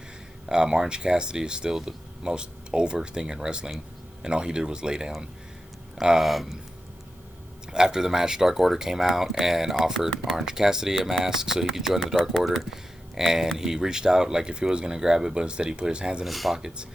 Um, Orange Cassidy is still the most over thing in wrestling, and all he did was lay down. Um, after the match, Dark Order came out and offered Orange Cassidy a mask so he could join the Dark Order. And he reached out like if he was gonna grab it, but instead he put his hands in his pockets.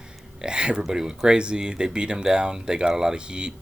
Everybody went crazy. They beat him down. They got a lot of heat.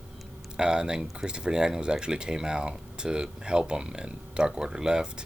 Uh, and then Christopher Daniels actually came out to help him, and Dark Order left.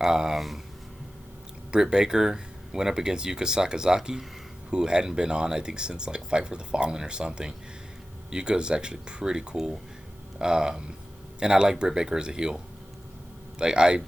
Um, Britt Baker went up against Yuka Sakazaki, who hadn't been on I think since like Fight for the Fallen or something. Yuka is actually pretty cool, um, and I like Britt Baker as a heel. Like I,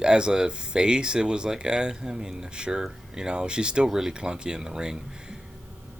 as a face, it was like, eh, I mean, sure, you know, she's still really clunky in the ring,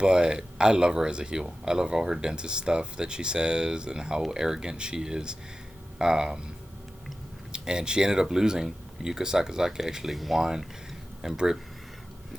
but I love her as a heel. I love all her dentist stuff that she says and how arrogant she is. Um, and she ended up losing. Yuka Sakazaki actually won, and Britt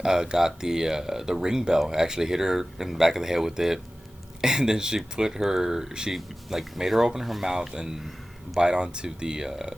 uh, got the uh, the ring bell. Actually hit her in the back of the head with it, and then she put her she like made her open her mouth and bite onto the uh,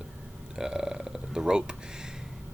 uh, the rope,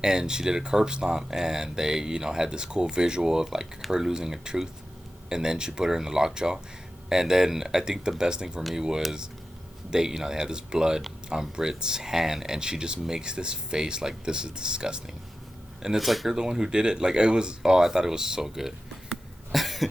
and she did a curb stomp, and they you know had this cool visual of like her losing a tooth, and then she put her in the lockjaw, and then I think the best thing for me was they you know they had this blood on Britt's hand and she just makes this face like this is disgusting. And it's like you're the one who did it. Like it was oh I thought it was so good.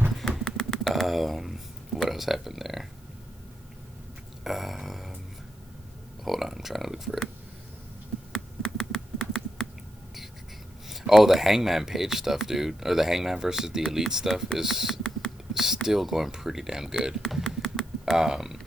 um what else happened there? Um hold on, I'm trying to look for it. Oh, the Hangman Page stuff, dude. Or the Hangman versus the Elite stuff is still going pretty damn good. Um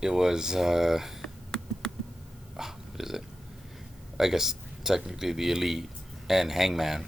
it was uh what is it? I guess technically the elite and hangman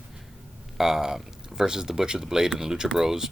um, versus the butcher the blade and the lucha bros.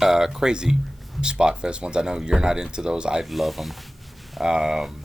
Uh crazy spot fest ones. I know you're not into those. I love them um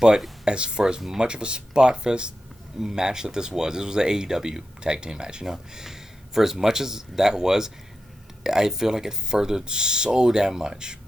but as for as much of a spot fest match that this was this was an aew tag team match you know? For as much as that was i feel like it furthered so damn much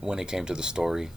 when it came to the story.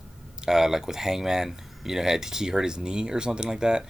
Uh, like with Hangman, you know, had he hurt his knee or something like that.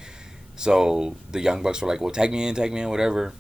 So the Young Bucks were like, "Well, tag me in, tag me in, whatever."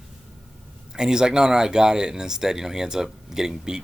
And he's like, "No, no, I got it." And instead, you know, he ends up getting beat,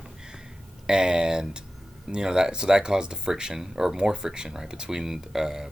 and you know that so that caused the friction or more friction, right, between uh,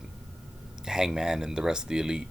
Hangman and the rest of the elite.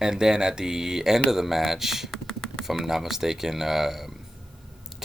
And then at the end of the match, if I'm not mistaken, um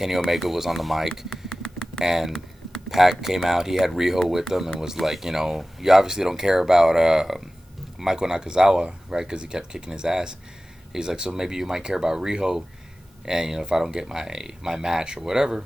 Kenny Omega was on the mic, and Pac came out. He had Riho with him and was like, you know, you obviously don't care about uh, Michael Nakazawa, right? Because he kept kicking his ass. He's like, so maybe you might care about Riho, and you know, if I don't get my my match or whatever.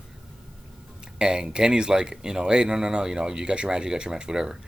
And Kenny's like, you know, hey, no, no, no, you know, you got your match, you got your match, whatever.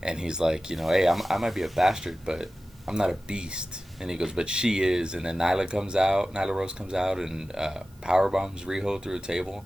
And he's like, you know, hey, I'm, I might be a bastard, but I'm not a beast. And he goes, but she is. And then Nyla comes out, Nyla Rose comes out and uh, power bombs Riho through a table.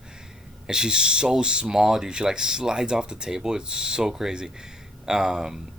And she's so small, dude. She like slides off the table. It's so crazy. Um,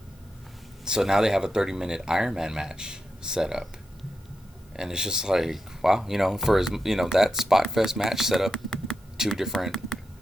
so now they have a 30 minute Iron Man match set up. And it's just like, wow, you know, for his, you know, that Spot Fest match set up two different,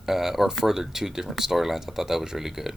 uh, or further two different storylines. I thought that was really good.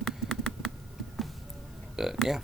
But yeah.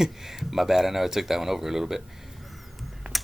My bad. I know I took that one over a little bit.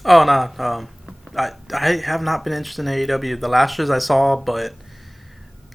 Oh no, um, I I have not been interested in AEW. The lashes I saw, but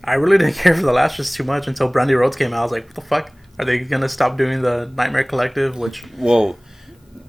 I really didn't care for the last lashes too much until Brandi Rhodes came out. I was like, what the fuck? Are they gonna stop doing the Nightmare Collective? Which whoa,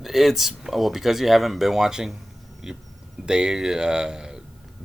it's well because you haven't been watching. You they uh,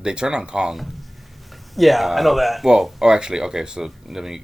they turn on Kong. yeah, Uh, I know that. Well, oh, actually, okay. So let me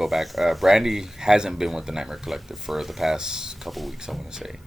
go back. Uh, Brandi hasn't been with the Nightmare Collective for the past couple weeks. I want to say,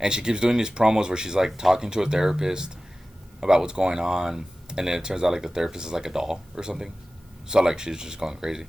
and she keeps doing these promos where she's like talking to a therapist about what's going on, and then it turns out like the therapist is like a doll or something. So like she's just going crazy,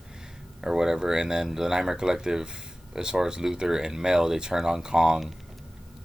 or whatever. And then the Nightmare Collective, as far as Luther and Mel, they turn on Kong,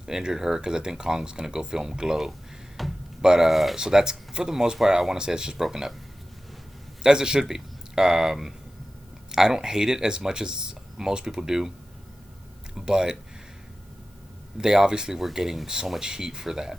injured her because I think Kong's gonna go film Glow. But uh, so that's for the most part. I want to say it's just broken up as it should be. Um, I don't hate it as much as most people do, but they obviously were getting so much heat for that.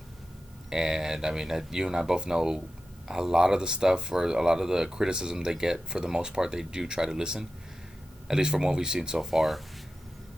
And I mean, uh, you and I both know a lot of the stuff or a lot of the criticism they get, for the most part, they do try to listen, at least from what we've seen so far.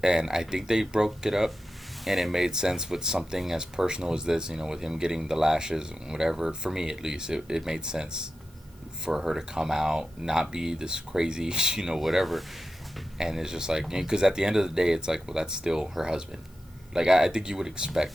And I think they broke it up and it made sense with something as personal as this, you know, with him getting the lashes and whatever. For me, at least, it, it made sense for her to come out, not be this crazy, you know, whatever. And it's just like, because at the end of the day, it's like, well, that's still her husband. Like, I, I think you would expect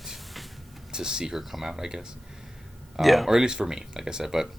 to see her come out, I guess. Um, Yeah. Or at least for me, like I said. But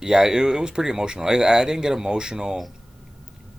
yeah, it, it was pretty emotional. I, I didn't get emotional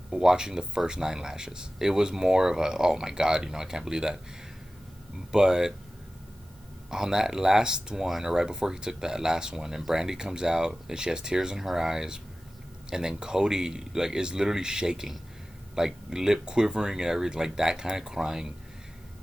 watching the first nine lashes. It was more of a, oh my God, you know, I can't believe that. But on that last one, or right before he took that last one, and Brandi comes out and she has tears in her eyes, and then Cody like is literally shaking, like lip quivering and everything, like that kind of crying,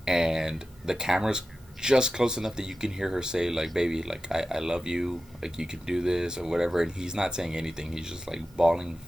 and the camera's just close enough that you can hear her say like, "Baby, like I, I love you, like you can do this or whatever," and he's not saying anything. He's just like bawling,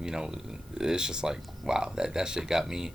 you know. It's just like wow, that that shit got me.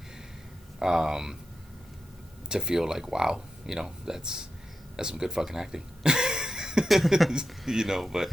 Um, to feel like wow, you know, that's that's some good fucking acting. you know, but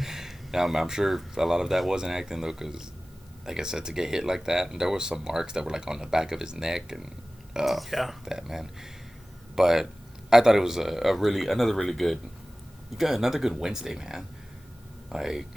um, I'm sure a lot of that wasn't acting though, because like I said, to get hit like that, and there were some marks that were like on the back of his neck, and uh, Yeah. that man. But I thought it was a, a really another really good, you got another good Wednesday, man. Like,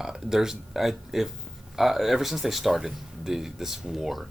uh, there's I if uh, ever since they started the this war,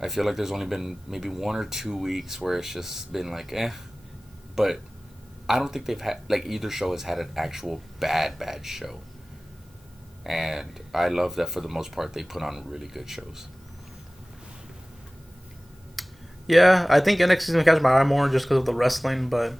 I feel like there's only been maybe one or two weeks where it's just been like eh, but I don't think they've had like either show has had an actual bad bad show. And I love that for the most part they put on really good shows. Yeah, I think NXT is gonna catch my eye more just because of the wrestling. But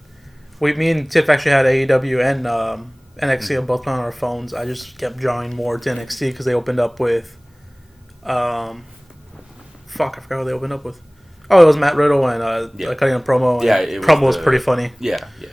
we, me and Tiff actually had AEW and um, NXT on both on our phones. I just kept drawing more to NXT because they opened up with, um, fuck, I forgot what they opened up with. Oh, it was Matt Riddle and uh, Yeah. like cutting a promo. Yeah, was promo was the- pretty funny. Yeah, yeah.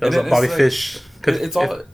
It was Bobby like- Fish. Could, it's all if,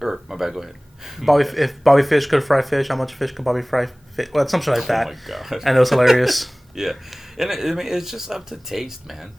or my bad, go ahead. Bobby if Bobby Fish could fry fish, how much fish could Bobby fry? Fish? Well, something like oh that. Oh my god. and it was hilarious. Yeah, and it, I mean it's just up to taste, man.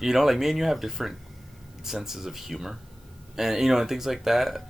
You know, like me and you have different senses of humor, and you know, and things like that.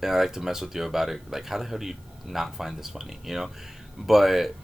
And I like to mess with you about it. Like, how the hell do you not find this funny? You know, but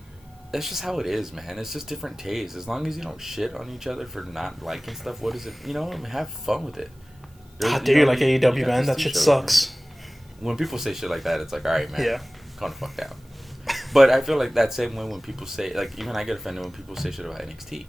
that's just how it is, man. It's just different tastes. As long as you don't shit on each other for not liking stuff, what is it? You know, have fun with it. There's- How you dare you know, like you AEW, got man? That shit shows, sucks. man. When people say shit like that, it's like, all right, man, Yeah. calm the fuck down. But I feel like that same way when people say, like, even I get offended when people say shit about NXT.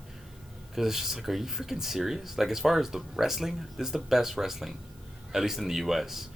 Because it's just like, are you freaking serious? Like, as far as the wrestling, this is the best wrestling, at least in the U.S.,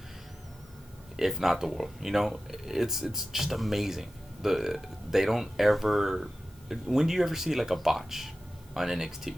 if not the world. You know, it's it's just amazing. the they don't ever. When do you ever see like a botch on NXT?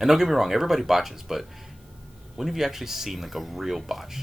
And don't get me wrong, everybody botches, but when have you actually seen like a real botch?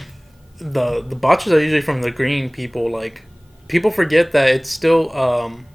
the the botches are usually from the green people. Like people forget that it's still um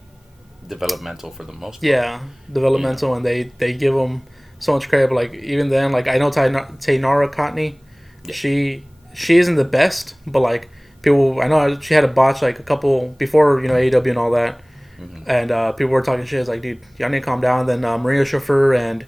Developmental for the most part. yeah developmental, and they they give them so much credit. But like even then, like I know Taina- Taynara Conti, Yeah. she she isn't the best, but like people I know she had a botch like a couple before you know AEW and all that. Mhm. And uh, people were talking shit. It's like, dude, y'all need to calm down. Then uh, Marina Shafir and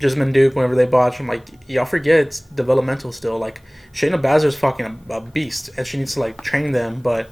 Jessamyn Duke, whenever they botch, I'm like, y'all forget it's developmental still. Like, Shayna Baszler's fucking a, a beast, and she needs to like train them, but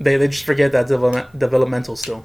they, they just forget that development, developmental still.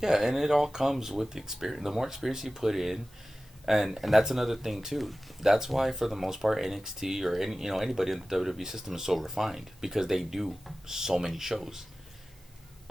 Yeah, and it all comes with the experience. The more experience you put in, and and that's another thing too. That's why for the most part NXT or any you know anybody in the WWE system is so refined because they do so many shows.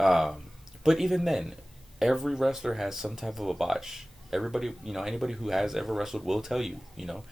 Um, but even then, every wrestler has some type of a botch. Everybody, you know, anybody who has ever wrestled will tell you, you know,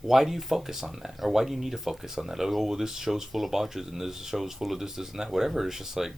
why do you focus on that, or why do you need to focus on that? Like, oh, well, this show's full of botches, and this show's full of this, this, and that. Whatever. It's just like,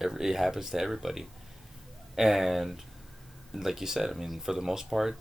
every, it happens to everybody. And like you said, I mean, for the most part,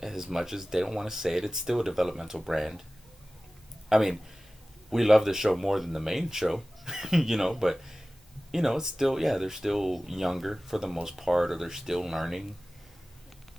as much as they don't want to say it, it's still a developmental brand. I mean, we love the show more than the main show, you know, but you know, it's still yeah, they're still younger for the most part, or they're still learning.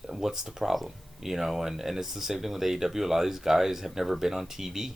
What's the problem, you know? And and it's the same thing with AEW. A lot of these guys have never been on TV.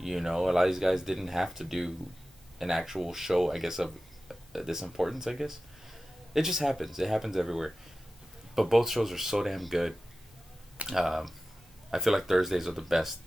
You know, a lot of these guys didn't have to do an actual show. I guess of uh, this importance. I guess it just happens. It happens everywhere. But both shows are so damn good. Um, I feel like Thursdays are the best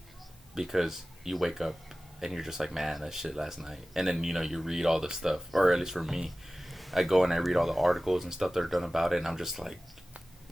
because you wake up and you're just like, man, that shit last night. And then you know you read all the stuff, or at least for me, I go and I read all the articles and stuff that are done about it, and I'm just like,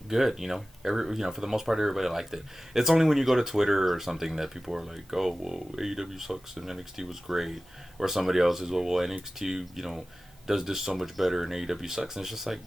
good. You know, every you know for the most part everybody liked it. It's only when you go to Twitter or something that people are like, oh, well, AEW sucks and NXT was great, or somebody else is, oh, well, well, NXT, you know, does this so much better and AEW sucks, and it's just like,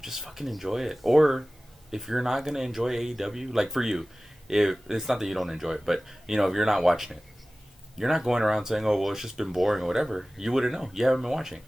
just fucking enjoy it. Or if you're not gonna enjoy AEW, like for you, if it's not that you don't enjoy it, but you know if you're not watching it, you're not going around saying, "Oh, well, it's just been boring" or whatever. You wouldn't know. You haven't been watching.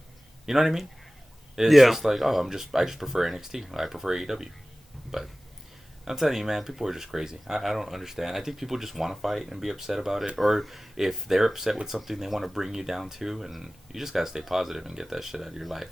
You know what I mean? It's Yeah. just like, oh, I'm just I just prefer NXT. I prefer AEW. I'm telling you, man, people are just crazy. I, I don't understand. I think people just want to fight and be upset about it, or if they're upset with something, they want to bring you down too, and you just gotta stay positive and get that shit out of your life.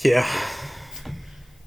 Yeah.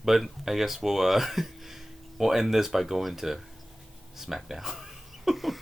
But I guess we'll uh, we'll end this by going to SmackDown.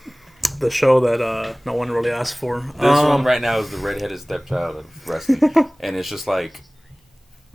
The show that uh, no one really asked for. This Um, one right now is the redheaded stepchild of wrestling, and it's just like,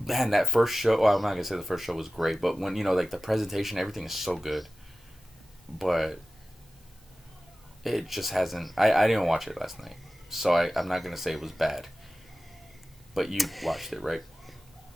man, that first show. Well, I'm not gonna say the first show was great, but when you know, like the presentation, everything is so good, but it just hasn't. I I didn't watch it last night, so I I'm not gonna say it was bad. But you watched it, right?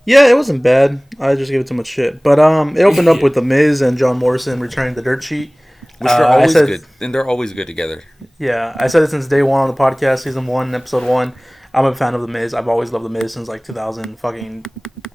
Yeah, it wasn't bad. I just gave it too much shit. But um, it opened up with the Miz and John Morrison returning the dirt sheet. Which Uh, they're I always said- good, and they're always good together. Yeah, I said it since day one on the podcast, season one, episode one. I'm a fan of the Miz. I've always loved the Miz since like 2000 fucking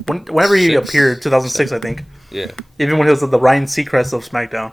when, whenever he Six. appeared, 2006 I think. Yeah. Even when he was the Ryan Seacrest of SmackDown,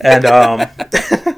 and um,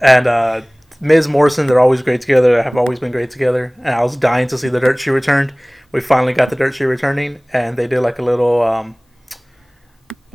and uh, Miz Morrison, they're always great together. They have always been great together. And I was dying to see the Dirt She returned. We finally got the Dirt She returning, and they did like a little um,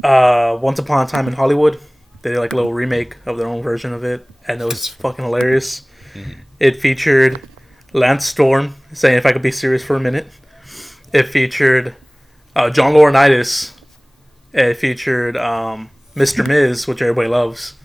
uh, Once Upon a Time in Hollywood. They did like a little remake of their own version of it, and it was fucking hilarious. It featured Lance Storm saying, "If I could be serious for a minute." It featured uh, John Laurinaitis. It featured um, Mr. Miz, which everybody loves,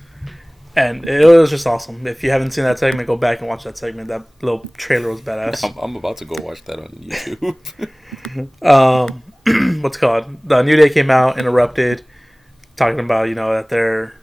and it was just awesome. If you haven't seen that segment, go back and watch that segment. That little trailer was badass. I'm, I'm about to go watch that on YouTube. um, what's it called? The New Day came out, interrupted, talking about you know that they're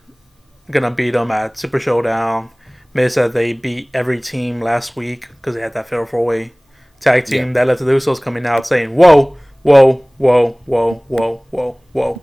gonna beat them at Super Showdown. Miz said they beat every team last week because they had that fatal four way tag team. Yeah. That led to the Usos coming out saying, "Whoa, whoa, whoa, whoa, whoa, whoa, whoa,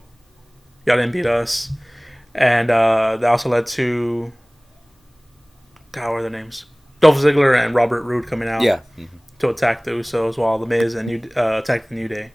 y'all didn't beat us," and uh, that also led to God, what are their names? Dolph Ziggler and Robert Roode coming out yeah. Mhm. to attack the Usos while the Miz and New uh, attacked the New Day.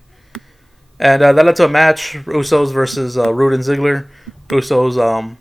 And uh, that led to a match: Usos versus uh, Roode and Ziggler. Usos um,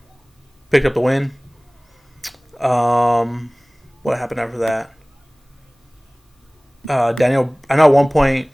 picked up the win. Um, what happened after that? uh, Daniel. I know at one point,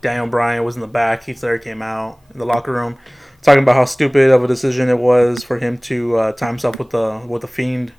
Daniel Bryan was in the back. Heath Slater came out in the locker room, talking about how stupid of a decision it was for him to uh, tie himself with the with the Fiend.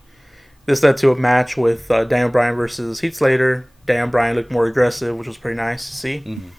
This led to a match with uh, Daniel Bryan versus Heath Slater. Daniel Bryan looked more aggressive, which was pretty nice to see. Mhm.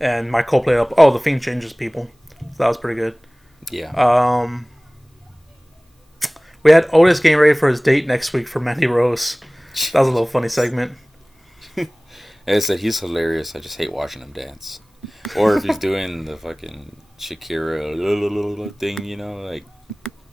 And Mike Cole played up. Oh, the Fiend changes people, so that was pretty good. Yeah. Um, we had Otis getting ready for his date next week for Mandy Rose. That was a little funny segment. I said, he's hilarious. I just hate watching him dance. Or if he's doing the fucking Shakira thing, you know, like,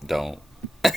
don't.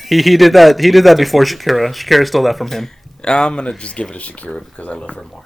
He, he did that. He did that before Shakira. Shakira stole that from him. I'm gonna just give it to Shakira because I love her more.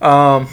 Um,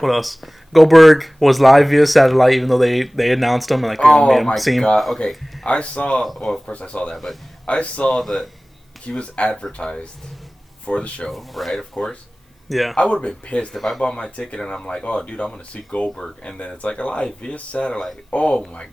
what else? Goldberg was live via satellite, even though they they announced him and like Oh made him my seem. god! Okay, I saw. Well, of course I saw that, but I saw that he was advertised for the show, right? Of course. Yeah, I would have been pissed if I bought my ticket and I'm like, oh, dude, I'm gonna see Goldberg, and then it's like a live via satellite. Oh my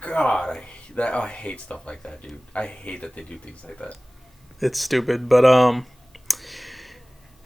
god, I that I hate stuff like that, dude. I hate that they do things like that. it's stupid. But um,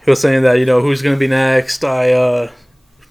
he was saying that you know who's gonna be next. I uh,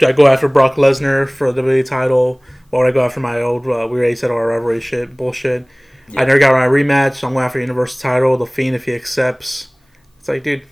do I go after Brock Lesnar for the WWE title, or would I go after my old uh, we already said our rivalry shit bullshit. Yeah. I never got my rematch, so I'm going after the Universal title. The Fiend if he accepts. It's like, dude,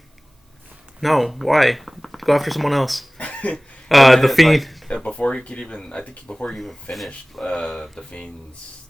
no, why? Go after someone else. Uh, the Fiend. like, uh, before you could even, I think before you even finished, uh, the Fiend's,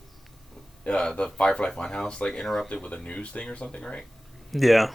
uh, the Firefly Funhouse like interrupted with a news thing or something, right? Yeah.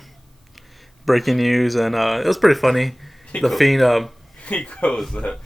Breaking news, and uh, it was pretty funny. The Fiend, uh, He goes, uh,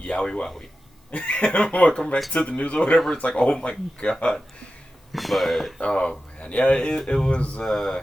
yowie wowie. Welcome back to the news or whatever. It's like, oh my god. But oh man, yeah, it, it was. uh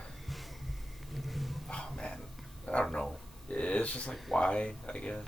Oh man, I don't know. It's just like why, I guess.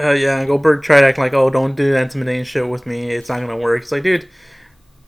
uh, yeah, Goldberg tried acting like, oh, don't do that intimidating shit with me. It's not gonna work. It's like, dude,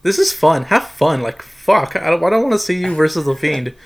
this is fun. Have fun. Like, fuck. I don't, I don't want to see you versus the Fiend.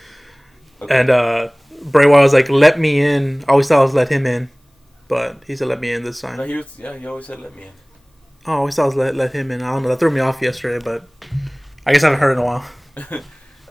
Okay. And uh, Bray Wyatt was like, let me in. I always thought I was let him in, but he said let me in this time. no, he was. Yeah, he always said, "Let me in." Oh, I always thought I was let, let him in. I don't know. That threw me off yesterday, but I guess I haven't heard in a while.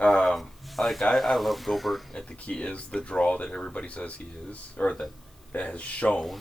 um, like I, I love Goldberg. I think he is the draw that everybody says he is, or that that has shown.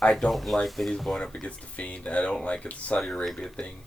I don't like that he's going up against the Fiend. I don't like it's Saudi Arabia thing.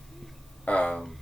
Um,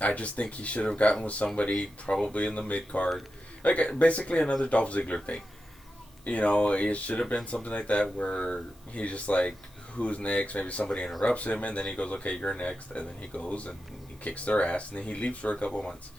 I just think he should have gotten with somebody probably in the mid card, like basically another Dolph Ziggler thing. You know, it should have been something like that where he's just like, "Who's next?" Maybe somebody interrupts him, and then he goes, "Okay, you're next," and then he goes and he kicks their ass, and then he leaves for a couple months.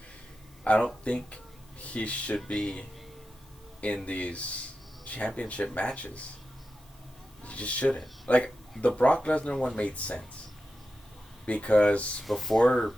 I don't think he should be in these championship matches. He just shouldn't. Like the Brock Lesnar one made sense because before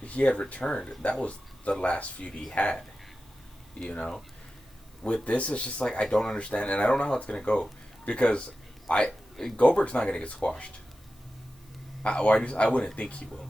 he had returned, that was the last feud he had. You know, with this, it's just like I don't understand, and I don't know how it's gonna go because I Goldberg's not gonna get squashed. I, or I, just- I wouldn't think he will.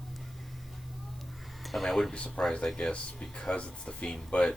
I mean, I wouldn't be surprised, I guess, because it's the Fiend. But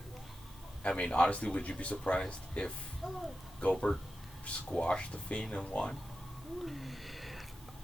I mean, honestly, would you be surprised if Goldberg squashed the Fiend and won?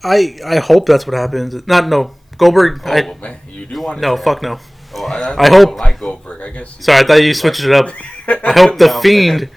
I I hope that's what happens. Not no Goldberg. Oh I, well, man, you do want no, fuck no. Oh, I, I, I don't hope- like Goldberg. I guess. Sorry, I thought you switched it up. I hope the Fiend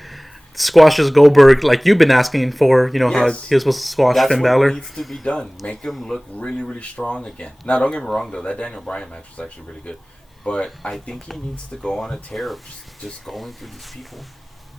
squashes Goldberg like you've been asking for. You know Yes. how he was supposed to squash That's Finn what Balor. needs to be done. Make him look really, really strong again. Now, don't get me wrong though. That Daniel Bryan match was actually really good, but I think he needs to go on a tear of just, just going through these people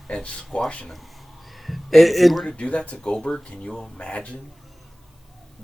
and squashing them. It, if it, you were to do that to Goldberg, can you imagine?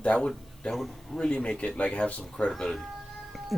That would that would really make it like have some credibility.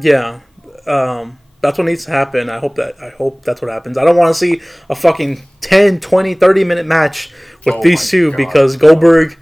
yeah, um, that's what needs to happen. I hope that I hope that's what happens. I don't want to see a fucking 10, 20, 30 minute match with Oh these two God. because Goldberg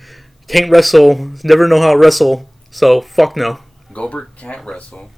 can't wrestle, never know how to wrestle. So fuck no. Goldberg can't wrestle.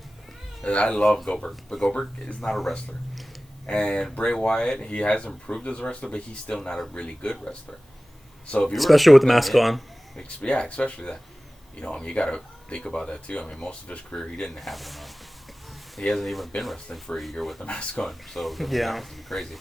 I love Goldberg, but Goldberg is not a wrestler. And Bray Wyatt, he has improved as a wrestler, but he's still not a really good wrestler. So if you Especially with the mask in- on. yeah, especially that. You know, I mean, you got to think about that too. I mean, most of his career he didn't have it on. He hasn't even been wrestling for a year with the mask on, so Yeah. crazy.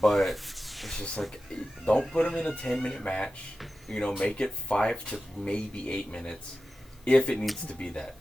But it's just like, don't put him in a ten minute match. You know, make it five to maybe eight minutes, if it needs to be that.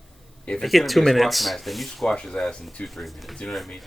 If Make it's it two a minutes. match, then you squash his ass in two three minutes. You know what I mean?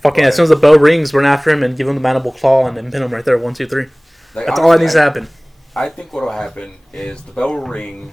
Fucking as soon as the bell rings, run after him and give him the mandible claw and then pin him right there. One, two, three. Like, That's all that needs to happen. I think what'll happen is the bell will ring.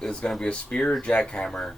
Is gonna be a spear jackhammer,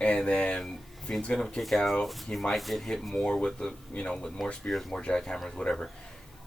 and then Fiend's gonna kick out. He might get hit more with the you know with more spears, more jackhammers, whatever.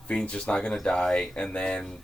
Fiend's just not gonna die, and then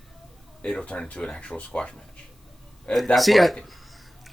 it'll turn into an actual squash match. Uh, That's See, I, I- think.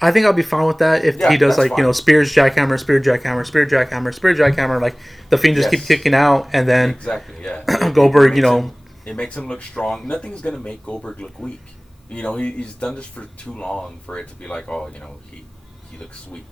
I think I'll be fine with that if Yeah, he does like you know spears jackhammer, spear jackhammer, spear jackhammer, spear jackhammer. Like the fiend just Yes. keep kicking out, and then Exactly. Yeah. Goldberg, you know, him- it makes him look strong. Nothing's gonna make Goldberg look weak. You know, he, he's done this for too long for it to be like, oh, you know, he he looks weak.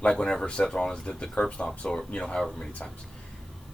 Like whenever Seth Rollins did the curb stomps, or you know, however many times.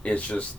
It's just,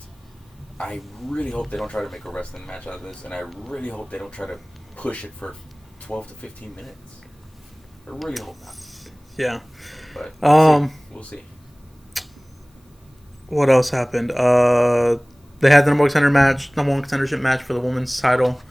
I really hope they don't try to make a wrestling match out of this, and I really hope they don't try to push it for twelve to fifteen minutes. I really hope not. yeah. But Um, we'll see. What else happened? Uh, they had the number one contender match, number one contendership match for the women's title.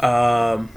Um,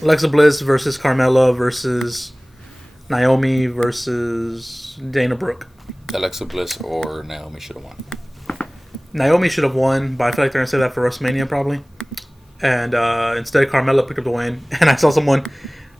Alexa Bliss versus Carmella versus Naomi versus Dana Brooke. Alexa Bliss or Naomi should have won. Naomi should have won, but I feel like they're gonna say that for WrestleMania probably. And uh, instead, Carmella picked up the win. And I saw someone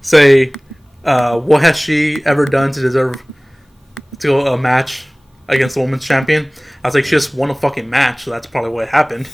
say, uh, "What has she ever done to deserve to go a match against the women's champion?" I was like, "She just won a fucking match, so that's probably what happened."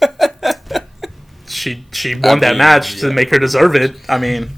she she won I that mean, match yeah. to make her deserve it. I mean,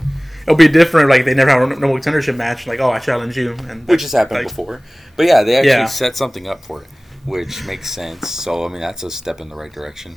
it'll be different. Like they never have a no contendership match. Like, oh, I challenge you, and which has happened like, before. But yeah, they actually Yeah. set something up for it, which makes sense. So I mean, that's a step in the right direction.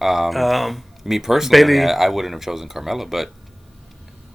Um, Um, me personally, I, Bayley- I, I wouldn't have chosen Carmella, but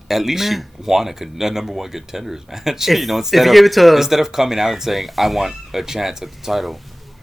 at least Meh. she won a, con- a number one contenders match. If- you know, instead you of instead of coming out and saying I want a chance at the title,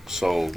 so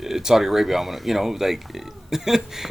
it's Saudi Arabia. I'm gonna, you know, like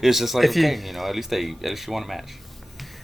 it's just like If you- okay, you, know, at least they at least she want a match.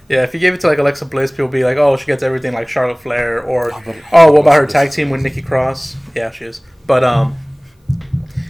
Yeah, if you gave it to like Alexa Bliss, people would be like, "Oh, she gets everything like Charlotte Flair," or Oh, "Oh, what about her tag team with Nikki Cross?" Yeah, she is. But um,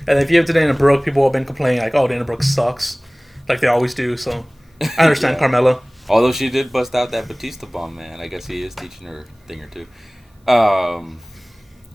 and if you give it to Dana Brooke, people have been complaining like, "Oh, Dana Brooke sucks," like they always do. So I understand Yeah. Carmella. Although she did bust out that Batista bomb, man. I guess he is teaching her a thing or two. Um,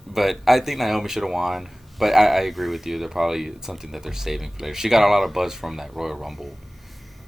but I think Naomi should have won. But I, I agree with you. They're probably something that they're saving for later. She got a lot of buzz from that Royal Rumble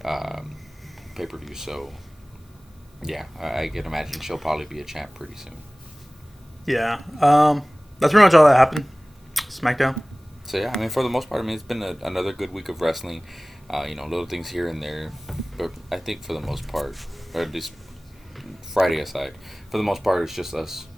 um, pay per view. So yeah, I, I can imagine she'll probably be a champ pretty soon. Yeah. Um, that's pretty much all that happened. SmackDown. So yeah, I mean, for the most part, I mean, it's been a, another good week of wrestling. Uh, you know, little things here and there, but I think for the most part, or at least Friday aside, for the most part, it's just us.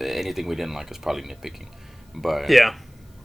Anything we didn't like is probably nitpicking, but Yeah.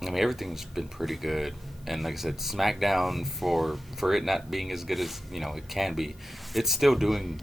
I mean, everything's been pretty good. And like I said, SmackDown for for it not being as good as you know it can be, it's still doing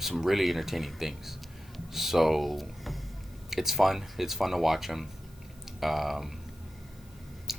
some really entertaining things. So it's fun. It's fun to watch them. Um,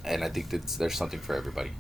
and I think that there's something for everybody.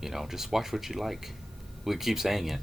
You know, just watch what you like. We keep saying it,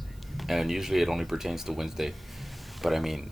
and usually it only pertains to Wednesday. But I mean,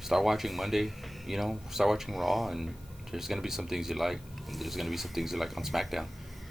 start watching Monday. You know, start watching Raw, and there's gonna be some things you like. There's gonna be some things you like on SmackDown.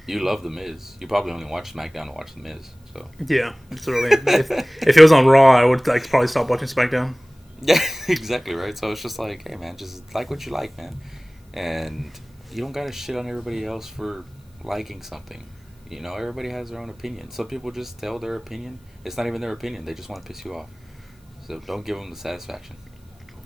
You love The Miz. You probably only watch SmackDown to watch The Miz. So Yeah. It's really. if, if it was on Raw, I would like probably stop watching SmackDown. yeah, exactly right. So it's just like, hey man, just like what you like, man, and you don't gotta shit on everybody else for liking something. You know, everybody has their own opinion. Some people just tell their opinion. It's not even their opinion. They just want to piss you off. So don't give them the satisfaction.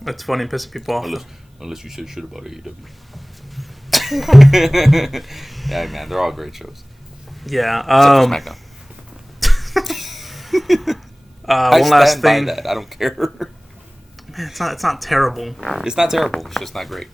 That's funny pissing people off. Unless, unless you say shit about AEW. yeah, man, they're all great shows. Yeah. Um, for SmackDown. uh, I one last stand by thing. that. I don't care. Man, it's not. It's not terrible. it's not terrible. It's just not great.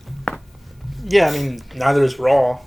Yeah, I mean, neither is Raw,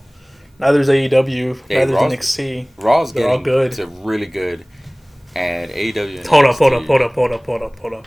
neither is AEW, Hey, neither Raw's- is NXT. Raw's They're all getting good. to really good, and AEW. And Hold up, hold up, hold up, hold up, hold up, hold up.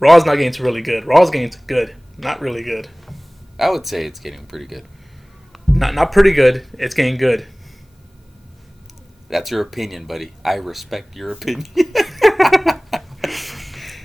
Raw's not getting to really good. Raw's getting to good, not really good. I would say it's getting pretty good. Not not pretty good. It's getting good. That's your opinion, buddy. I respect your opinion.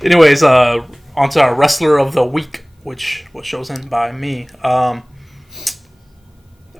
Anyways, uh, onto our wrestler of the week, which was chosen by me. Um,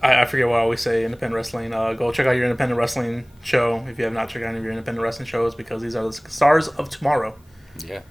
I, I forget what I always say. Independent wrestling. Uh, go check out your independent wrestling show if you have not checked out any of your independent wrestling shows because these are the stars of tomorrow. yeah.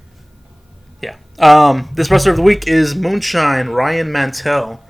Yeah. Um, this wrestler of the week is Moonshine Ryan Mantell.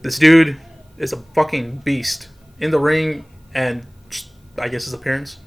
This dude is a fucking beast in the ring and just, I guess his appearance.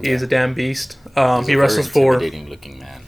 He is a damn beast. Um, he wrestles for looking man.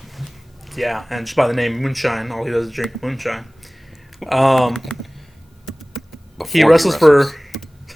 yeah, and just by the name Moonshine, all he does is drink moonshine. Um, he wrestles wrestles. for,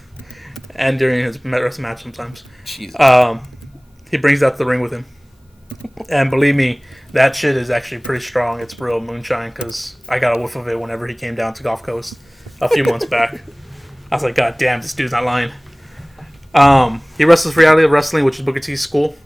and during his wrestling match sometimes. Jesus. Um, he brings that to the ring with him, and believe me, that shit is actually pretty strong. It's real moonshine because I got a whiff of it whenever he came down to Gulf Coast a few months back. I was like, God damn, this dude's not lying. Um, he wrestles for Reality Wrestling, which is Booker T's school.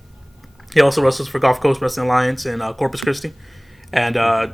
He also wrestles for Gulf Coast Wrestling Alliance in uh, Corpus Christi, and uh,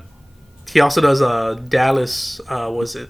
he also does uh, Dallas. Uh, was it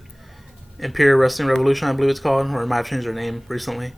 Imperial Wrestling Revolution? I believe it's called, or it might have changed their name recently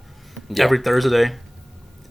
Yeah. every Thursday.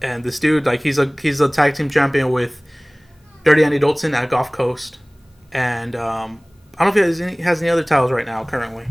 And this dude, like, he's a he's a tag team champion with Dirty Andy Dolson at Gulf Coast, and um, I don't know if he has any, has any other titles right now currently,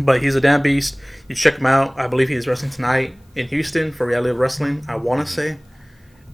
but he's a damn beast. You check him out. I believe he's wrestling tonight in Houston for Reality of Wrestling. I want to say,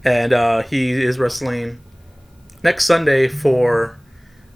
and uh, he is wrestling next Sunday for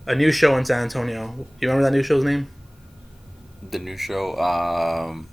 a new show in San Antonio. Do you remember that new show's name? the new show. Um,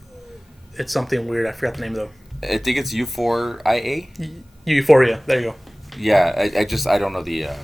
It's something weird. I forgot the name though. I think it's U4IA. Euphoria. There you go. Yeah, I, I just I don't know the. Uh,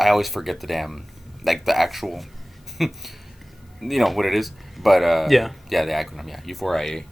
I always forget the damn like the actual. you know what it is, but uh, Yeah. yeah, the acronym, yeah, U4IA.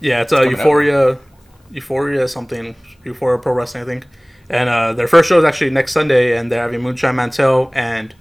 Yeah, it's uh, coming up. Euphoria, Euphoria something, Euphoria Pro Wrestling, I think. And uh, their first show is actually next Sunday, and they're having Moonshine Mantel and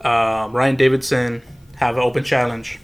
um, Ryan Davidson have an open challenge.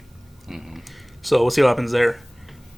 So we'll see what happens there.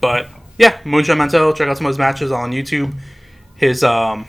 But yeah, Moonshine Mantel, check out some of his matches on YouTube. His um,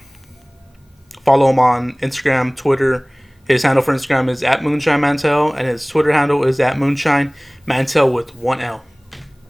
follow him on Instagram, Twitter. His handle for Instagram is at Moonshine Mantel, and his Twitter handle is at Moonshine Mantel with one L,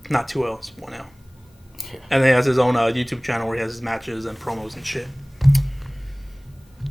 not two L's, one L. And then he has his own uh, YouTube channel where he has his matches and promos and shit.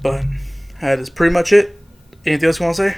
But that is pretty much it. Anything else you want to say?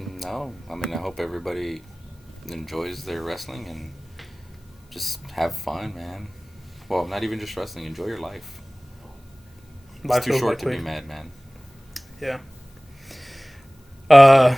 No, I mean I hope everybody enjoys their wrestling and just have fun, man. Well, not even just wrestling. Enjoy your life. It's Life too short to be mad, man. Yeah. Uh,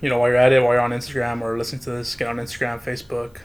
you know, while you're at it, while you're on Instagram or listening to this, get on Instagram, Facebook,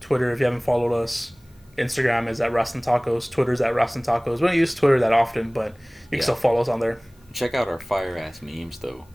Twitter. If you haven't followed us, Instagram is at Wrestling Tacos. Twitter's at Wrestling Tacos. We don't use Twitter that often, but you can Yeah. still follow us on there. Check out our fire ass memes though.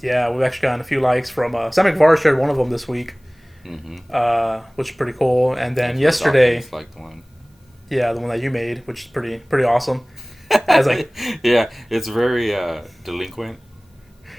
Yeah, we've actually gotten a few likes from uh, Sam McVar shared one of them this week, Mm-hmm. uh, which is pretty cool. And then yesterday, like the one. yeah, the one that you made, which is pretty pretty awesome. It has like yeah, it's very uh, delinquent.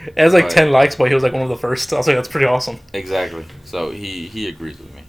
It has like Right. ten likes, but he was like one of the first. I was like, that's pretty awesome. Exactly. So he he agrees with me.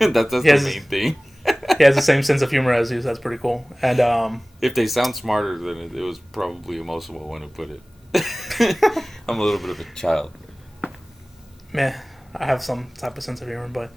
that's that's He the main thing. He has the same sense of humor as you. So that's pretty cool. And um, If they sound smarter, then it, it was probably a most one to put it. I'm a little bit of a child. man, I have some type of sense of humor, but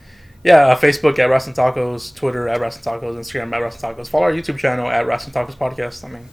yeah, uh, Facebook at Wrestling Tacos, Twitter at Wrestling Tacos, Instagram at Wrestling Tacos. Follow our YouTube channel at Wrestling Tacos Podcast. I mean,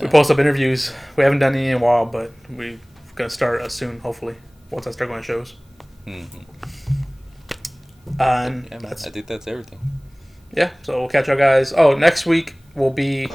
we post up interviews. We haven't done any in a while, but we're gonna start uh, soon, hopefully, once I start going to shows. Mhm. And Yeah, man, that's I think that's everything. yeah. So we'll catch y'all guys. Oh, next week we'll be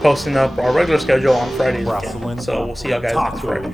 posting up our regular schedule on Fridays again. So we'll see y'all guys next Friday.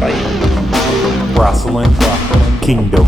Bye. Wrestling Kingdom.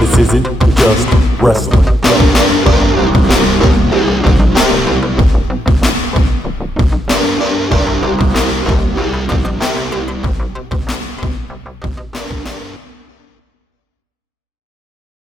This isn't just wrestling.